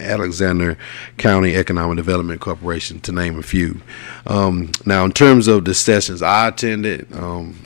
Alexander County Economic Development Corporation, to name a few. Um, now, in terms of the sessions I attended, um,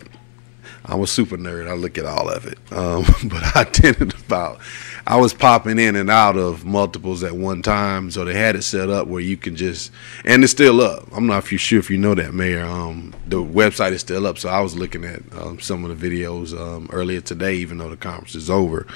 I'm a super nerd. I look at all of it. Um, but I attended about, I was popping in and out of multiples at one time. So they had it set up where you can just, and it's still up. I'm not if sure if you know that, Mayor. Um, the website is still up. So I was looking at um, some of the videos um, earlier today, even though the conference is over.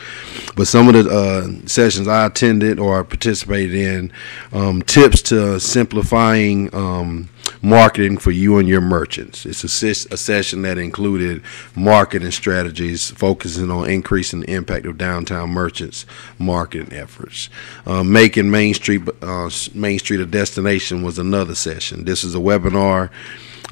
But some of the uh, sessions I attended or participated in, um, tips to simplifying um, marketing for you and your merchants. It's a, a session that included marketing strategies focusing on increasing the impact of downtown merchants' marketing efforts. Uh, making Main Street uh, Main Street a destination was another session. This is a webinar.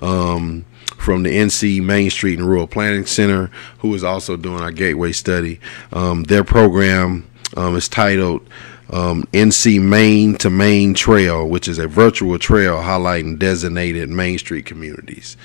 Um, from the NC Main Street and Rural Planning Center, who is also doing our Gateway study. Um, their program um, is titled um, NC Main to Main Trail, which is a virtual trail highlighting designated Main Street communities.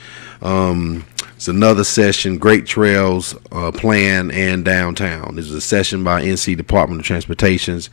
Um, it's another session, Great Trails uh, Plan and Downtown. This is a session by NC Department of Transportation's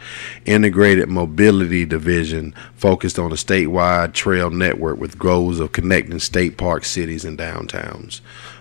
Integrated Mobility Division focused on a statewide trail network with goals of connecting state park cities and downtowns.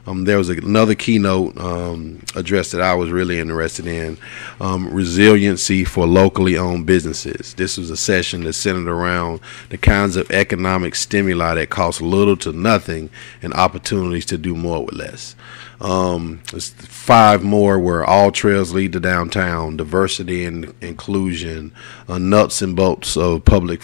Um, there was another keynote um, address that I was really interested in um, resiliency for locally owned businesses. This was a session that centered around the kinds of economic stimuli that cost little to nothing and opportunities to do more with less. Um, five more where all trails lead to downtown, diversity and inclusion, uh, nuts and bolts of public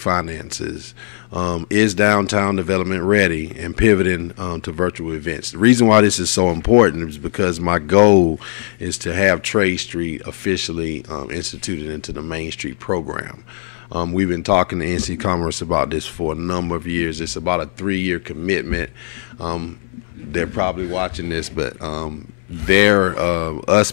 finances, um, is downtown development ready, and pivoting um, to virtual events. The reason why this is so important is because my goal is to have Trade Street officially um, instituted into the Main Street program. Um, we've been talking to NC Commerce about this for a number of years. It's about a three-year commitment. Um, they're probably watching this, but um, their uh, us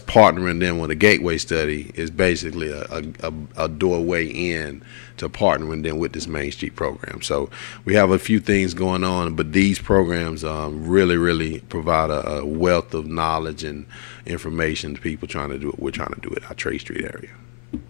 partnering them with a gateway study is basically a, a, a doorway in to partnering them with this Main Street program. So we have a few things going on, but these programs um, really, really provide a, a wealth of knowledge and information to people trying to do what we're trying to do at our Trade Street area.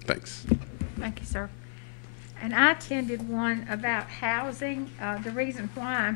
Thanks. Thank you, sir. And I attended one about housing. Uh, the reason why,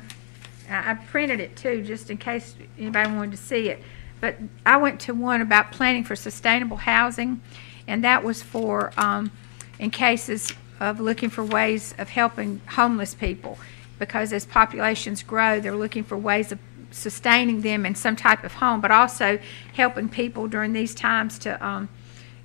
I I printed it too, just in case anybody wanted to see it. But I went to one about planning for sustainable housing, and that was for, um, in cases of looking for ways of helping homeless people. Because as populations grow, they're looking for ways of sustaining them in some type of home, but also helping people during these times to, um,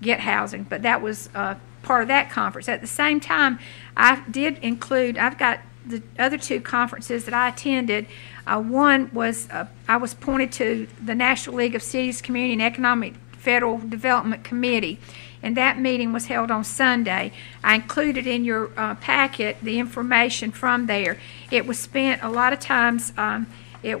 get housing. But that was, uh, part of that conference. At the same time, I did include, I've got the other two conferences that I attended. Uh, one was, uh, I was appointed to the National League of Cities, Community and Economic Federal Development Committee, and that meeting was held on Sunday. I included in your uh, packet the information from there. It was spent, a lot of times, um, it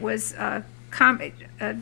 was uh, com- uh,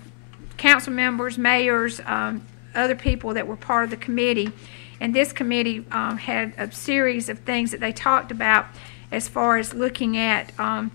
council members, mayors, um, other people that were part of the committee. And this committee um, had a series of things that they talked about as far as looking at um,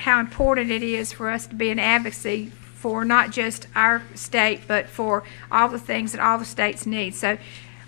how important it is for us to be an advocacy for not just our state, but for all the things that all the states need. So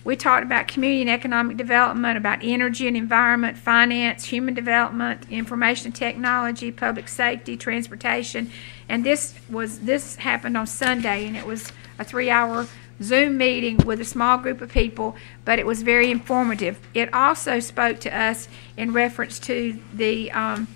we talked about community and economic development, about energy and environment, finance, human development, information technology, public safety, transportation. And this was this happened on Sunday, and it was a three-hour Zoom meeting with a small group of people, but it was very informative. It also spoke to us in reference to the um,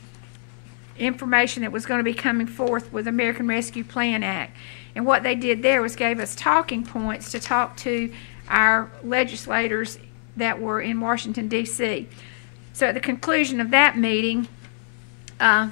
information that was going to be coming forth with American Rescue Plan Act. And what they did there was gave us talking points to talk to our legislators that were in Washington, D.C. So at the conclusion of that meeting, uh,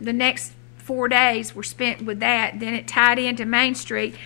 the next four days were spent with that. Then it tied into Main Street.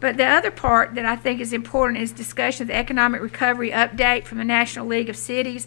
But the other part that I think is important is discussion of the economic recovery update from the National League of Cities.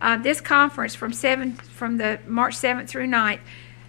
Uh, this conference from seven from the March 7th through 9th,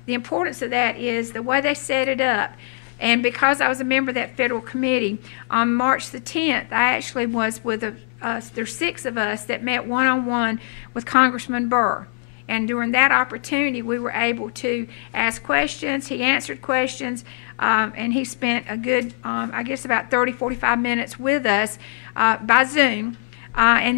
the importance of that is the way they set it up. And because I was a member of that federal committee, on March the 10th, I actually was with a, us, there's six of us that met one on one with Congressman Burr. And during that opportunity, we were able to ask questions. He answered questions, um, and he spent a good, um, I guess, about 30, 45 minutes with us uh, by Zoom. Uh, and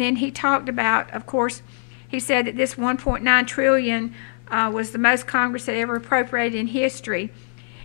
then he talked about, of course, he said that this 1.9 trillion uh, was the most Congress had ever appropriated in history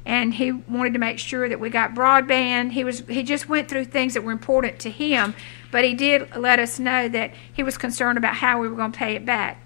and he wanted to make sure that we got broadband. He was he just went through things that were important to him, but he did let us know that he was concerned about how we were going to pay it back.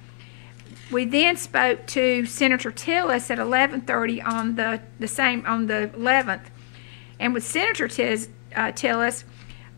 We then spoke to Senator Tillis at 11:30 on the the same on the 11th, and with Senator uh, Tillis,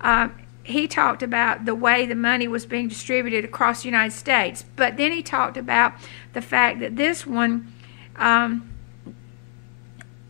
uh, he talked about the way the money was being distributed across the United States. But then he talked about the fact that this one. Um,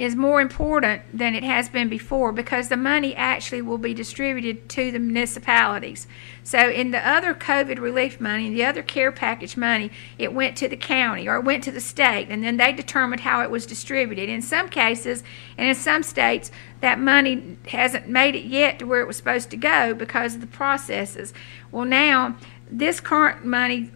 is more important than it has been before because the money actually will be distributed to the municipalities. So in the other COVID relief money, the other care package money, it went to the county or it went to the state and then they determined how it was distributed. In some cases and in some states, that money hasn't made it yet to where it was supposed to go because of the processes. Well, now this current money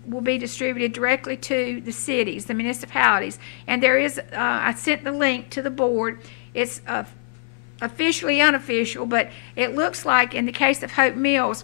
will be distributed directly to the cities, the municipalities. And there is, uh, I sent the link to the board. It's uh, officially unofficial, but it looks like in the case of Hope Mills,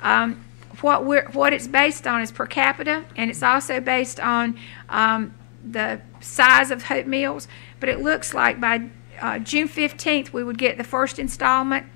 um, what, we're, what it's based on is per capita, and it's also based on um, the size of Hope Mills. But it looks like by uh, June fifteenth, we would get the first installment,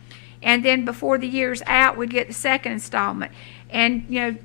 and then before the year's out, we'd get the second installment. And, you know,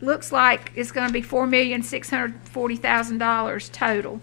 looks like it's gonna be four million, six hundred forty thousand dollars total.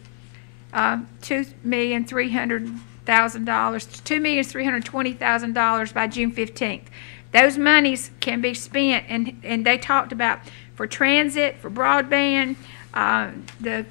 Uh, two million, three hundred thousand dollars, two million, three hundred twenty thousand dollars by June fifteenth. Those monies can be spent, and, and they talked about for transit, for broadband, uh, the,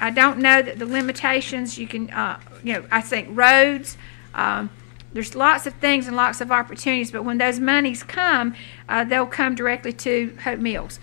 I don't know that the limitations, you can, uh, you know, I think roads, um, there's lots of things and lots of opportunities, but when those monies come, uh, they'll come directly to Hope Mills.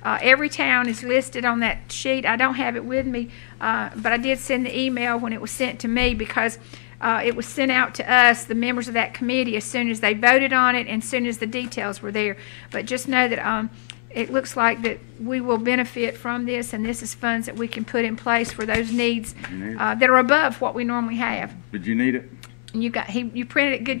Uh, every town is listed on that sheet. I don't have it with me, uh, but I did send the email when it was sent to me because uh, it was sent out to us, the members of that committee, as soon as they voted on it and as soon as the details were there. But just know that um, it looks like that we will benefit from this, and this is funds that we can put in place for those needs You need it? uh, that are above what we normally have. Did you need it? And you got he, you printed it. Good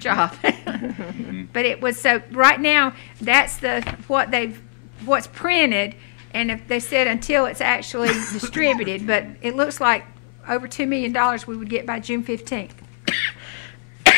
job. but it was so right now. That's the what they've what's printed, and if they said until it's actually distributed, but it looks like over two million dollars we would get by June fifteenth.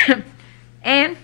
and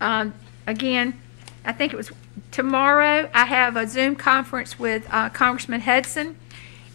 um, again, I think it was tomorrow. I have a Zoom conference with uh, Congressman Hudson,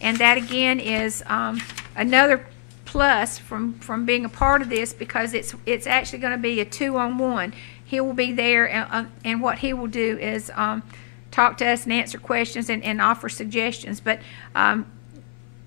and that again is um, another plus from from being a part of this because it's it's actually going to be a two on one. He will be there, and, uh, and what he will do is um, talk to us and answer questions and, and offer suggestions. But um,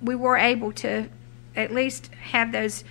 we were able to at least have those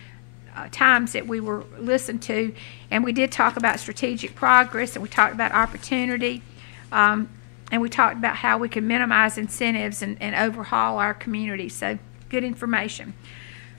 uh, times that we were listened to, and we did talk about strategic progress, and we talked about opportunity, um, and we talked about how we can minimize incentives and, and overhaul our community. So, good information.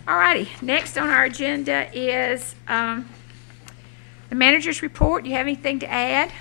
All righty, next on our agenda is um, the manager's report. Do you have anything to add?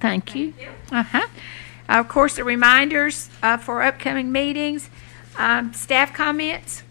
Thank you. Uh-huh. Uh, Of course, the reminders uh, for upcoming meetings, um, staff comments.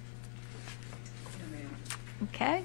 Okay.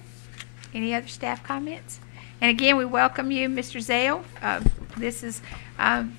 Any other staff comments? And again, we welcome you, Mr. Zale. Uh, This is, um,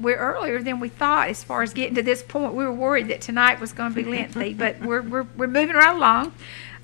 we're earlier than we thought as far as getting to this point. We were worried that tonight was going to be lengthy, but we're, we're, we're moving right along.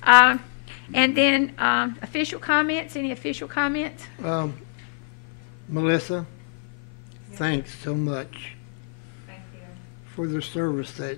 Um, And then um, official comments, any official comments? Um, Melissa, thanks so much for the service that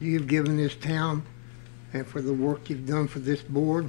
you've given this town and for the work you've done for this board.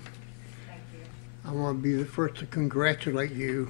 I want to be the first to congratulate you.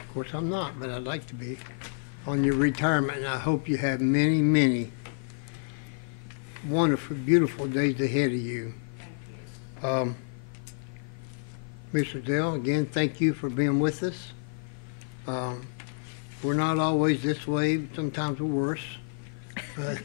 Of course, I'm not, but I'd like to be, on your retirement, and I hope you have many, many wonderful, beautiful days ahead of you. Um, Mr. Dell, again, thank you for being with us. Um, We're not always this way, sometimes we're worse. but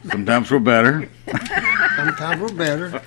Sometimes we're better. Sometimes we're better.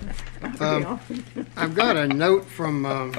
Um, I've got a note from, um,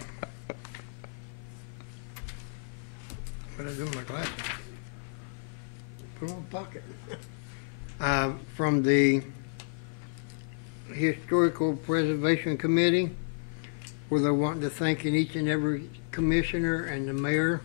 what did I do with my glasses? Put them in my pocket. Uh, from the Historical Preservation Committee, where they're wanting to thank each and every commissioner and the mayor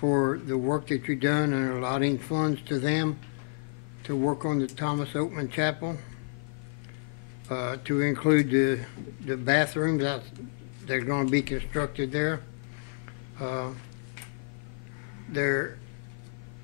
for the work that you've done and allotting funds to them to work on the Thomas Oatman Chapel uh, to include the, the bathrooms that, that are gonna be constructed there. Uh, They're,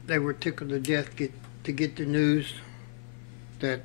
they were tickled to death get, to get the news that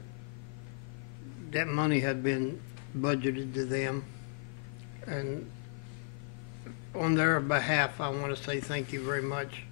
that money had been budgeted to them. And on their behalf, I wanna say thank you very much,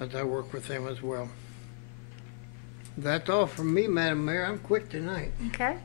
as I work with them as well. That's all from me, Madam Mayor. I'm quick tonight. Okay.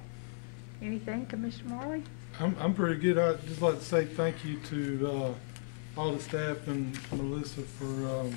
Anything, Commissioner Marley? I'm, I'm pretty good. I'd just like to say thank you to, uh, all the staff and Melissa for, um,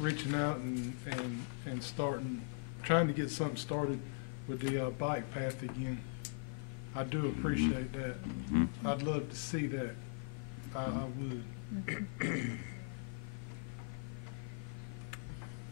reaching out and, and, and starting, trying to get something started with the, uh, bike path again. I do appreciate that. Mhm. I'd love to see that. I, I would.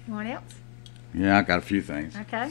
Anyone else? Yeah, I got a few things. Okay.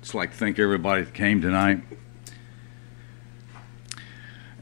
Just like to thank everybody that came tonight.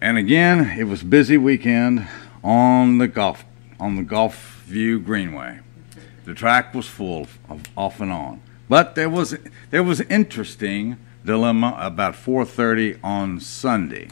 And again, it was busy weekend on the golf on the Golfview Greenway. The track was full of off and on. But there was there was interesting dilemma about 4:30 on Sunday.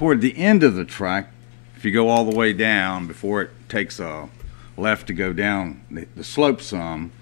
Toward the end of the track, if you go all the way down before it takes a left to go down the, the slope some,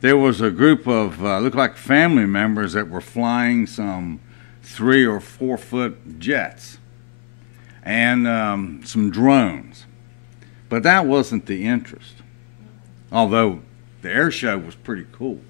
there was a group of uh, looked like family members that were flying some three or four foot jets and um, some drones. But that wasn't the interest. Although the air show was pretty cool.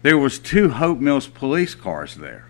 There was two Hope Mills police cars there.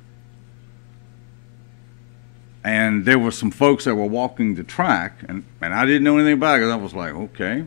And there were some folks that were walking the track, and, and I didn't know anything about it. 'cause I was like, okay.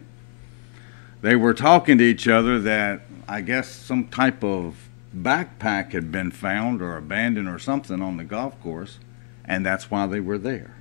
They were talking to each other that I guess some type of backpack had been found or abandoned or something on the golf course, and that's why they were there.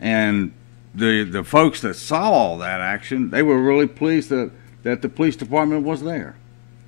And the the folks that saw all that action, they were really pleased that, that the police department was there.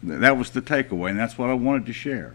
That was the takeaway, and that's what I wanted to share.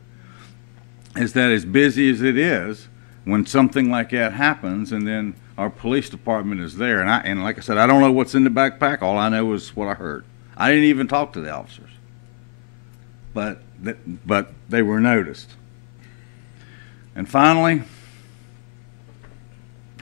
Is that as busy as it is, when something like that happens, and then our police department is there, and I and like I said, I don't know what's in the backpack. All I know is what I heard. I didn't even talk to the officers, but th- but they were noticed. And finally,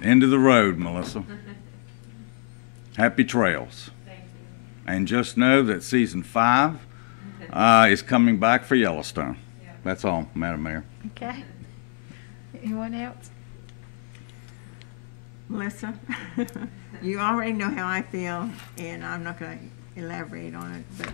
end of the road, Melissa. Happy trails. And just know that season five uh, is coming back for Yellowstone. That's all, Madam Mayor. Okay. Anyone else? Melissa, you already know how I feel, and I'm not gonna elaborate on it, but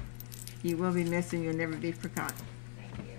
you will be missed and you'll never be forgotten. Thank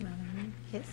you. Yes.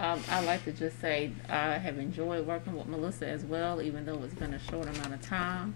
Um, I'd like to just say I have enjoyed working with Melissa as well, even though it's been a short amount of time.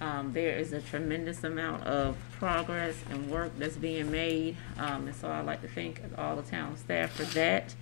Um, there is a tremendous amount of progress and work that's being made, um, and so I'd like to thank all the town staff for that.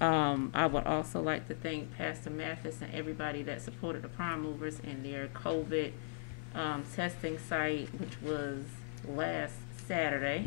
Um, I would also like to thank Pastor Mathis and everybody that supported the Prime Movers in their COVID, um, testing site, which was last Saturday.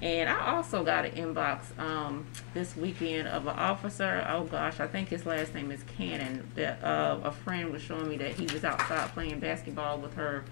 And I also got an inbox um, this weekend of an officer. Oh gosh, I think his last name is Cannon. That uh, a friend was showing me that he was outside playing basketball with her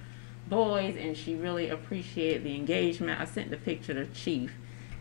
boys, and she really appreciated the engagement. I sent the picture to Chief,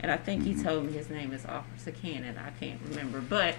and I think he told me his name is Officer Cannon. I can't remember, but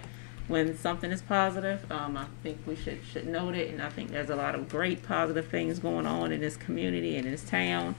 when something is positive, um, I think we should should note it, and I think there's a lot of great positive things going on in this community and in this town,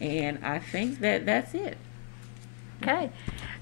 and I think that that's it. Okay.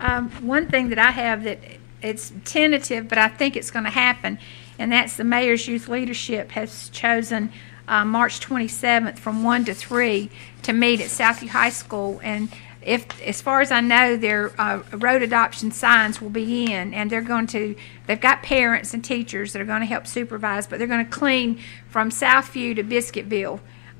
Um, one thing that I have that it's tentative, but I think it's going to happen, and that's the mayor's youth leadership has chosen uh, March 27th from 1 to 3 to meet at Southview High School. And if, as far as I know, their uh, road adoption signs will be in, and they're going to, they've got parents and teachers that are going to help supervise, but they're going to clean from Southview to Biscuitville,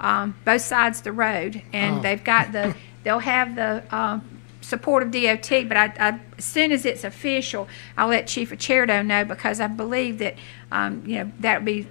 um, both sides of the road. And Oh. they've got the, they'll have the um, support of DOT, but I, I, as soon as it's official, I'll let Chief Acciardo know because I believe that, um, you know, that would be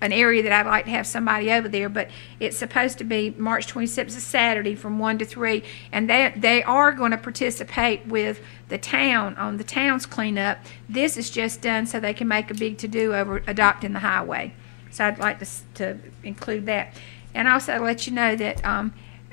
an area that I'd like to have somebody over there, but it's supposed to be March 27th, it's a Saturday from 1 to 3, and they, they are going to participate with the town on the town's cleanup. This is just done so they can make a big to-do over adopting the highway. So I'd like to, to include that. And also let you know that, um,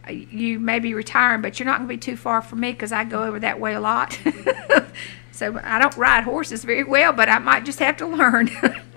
you may be retiring, but you're not going to be too far from me because I go over that way a lot. so I don't ride horses very well, but I might just have to learn.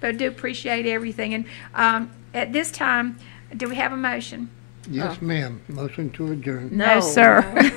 but I do appreciate everything. And um, at this time, do we have a motion? Yes, ma'am. Motion to adjourn. No, sir. no, sir.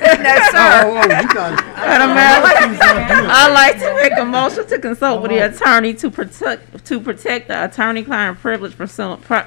Oh, oh, you got Madam Mayor, I'd like to make a motion to consult with the attorney to protect, to protect the attorney-client privilege pursuant, pro-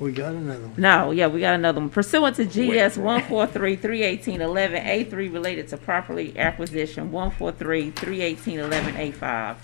We got another one. no, yeah, we got another one. Pursuant to GS one four three three eighteen eleven A three related to property acquisition, one four three three eighteen eleven A five.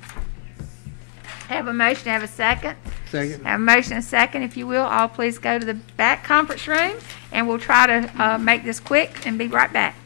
Have a motion, have a second? Second. Have a motion and a second. If you will, all please go to the back conference room, and we'll try to uh, make this quick and be right back.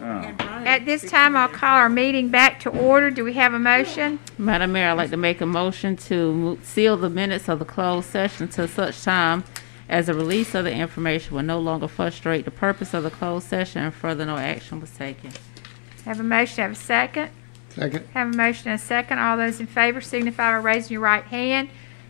At this time, I'll call our meeting back to order. Do we have a motion? Madam Mayor, I'd like to make a motion to mo- seal the minutes of the closed session to such time as the release of the information will no longer frustrate the purpose of the closed session and further no action was taken. Have a motion, have a second? Second. Have a motion and a second. All those in favor signify by raising your right hand.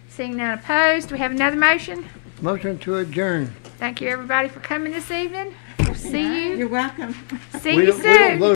Seeing none opposed, do we have another motion? Motion to adjourn. Thank you, everybody, for coming this evening. We'll See you. You're welcome. See We you don't- we don't soon. vote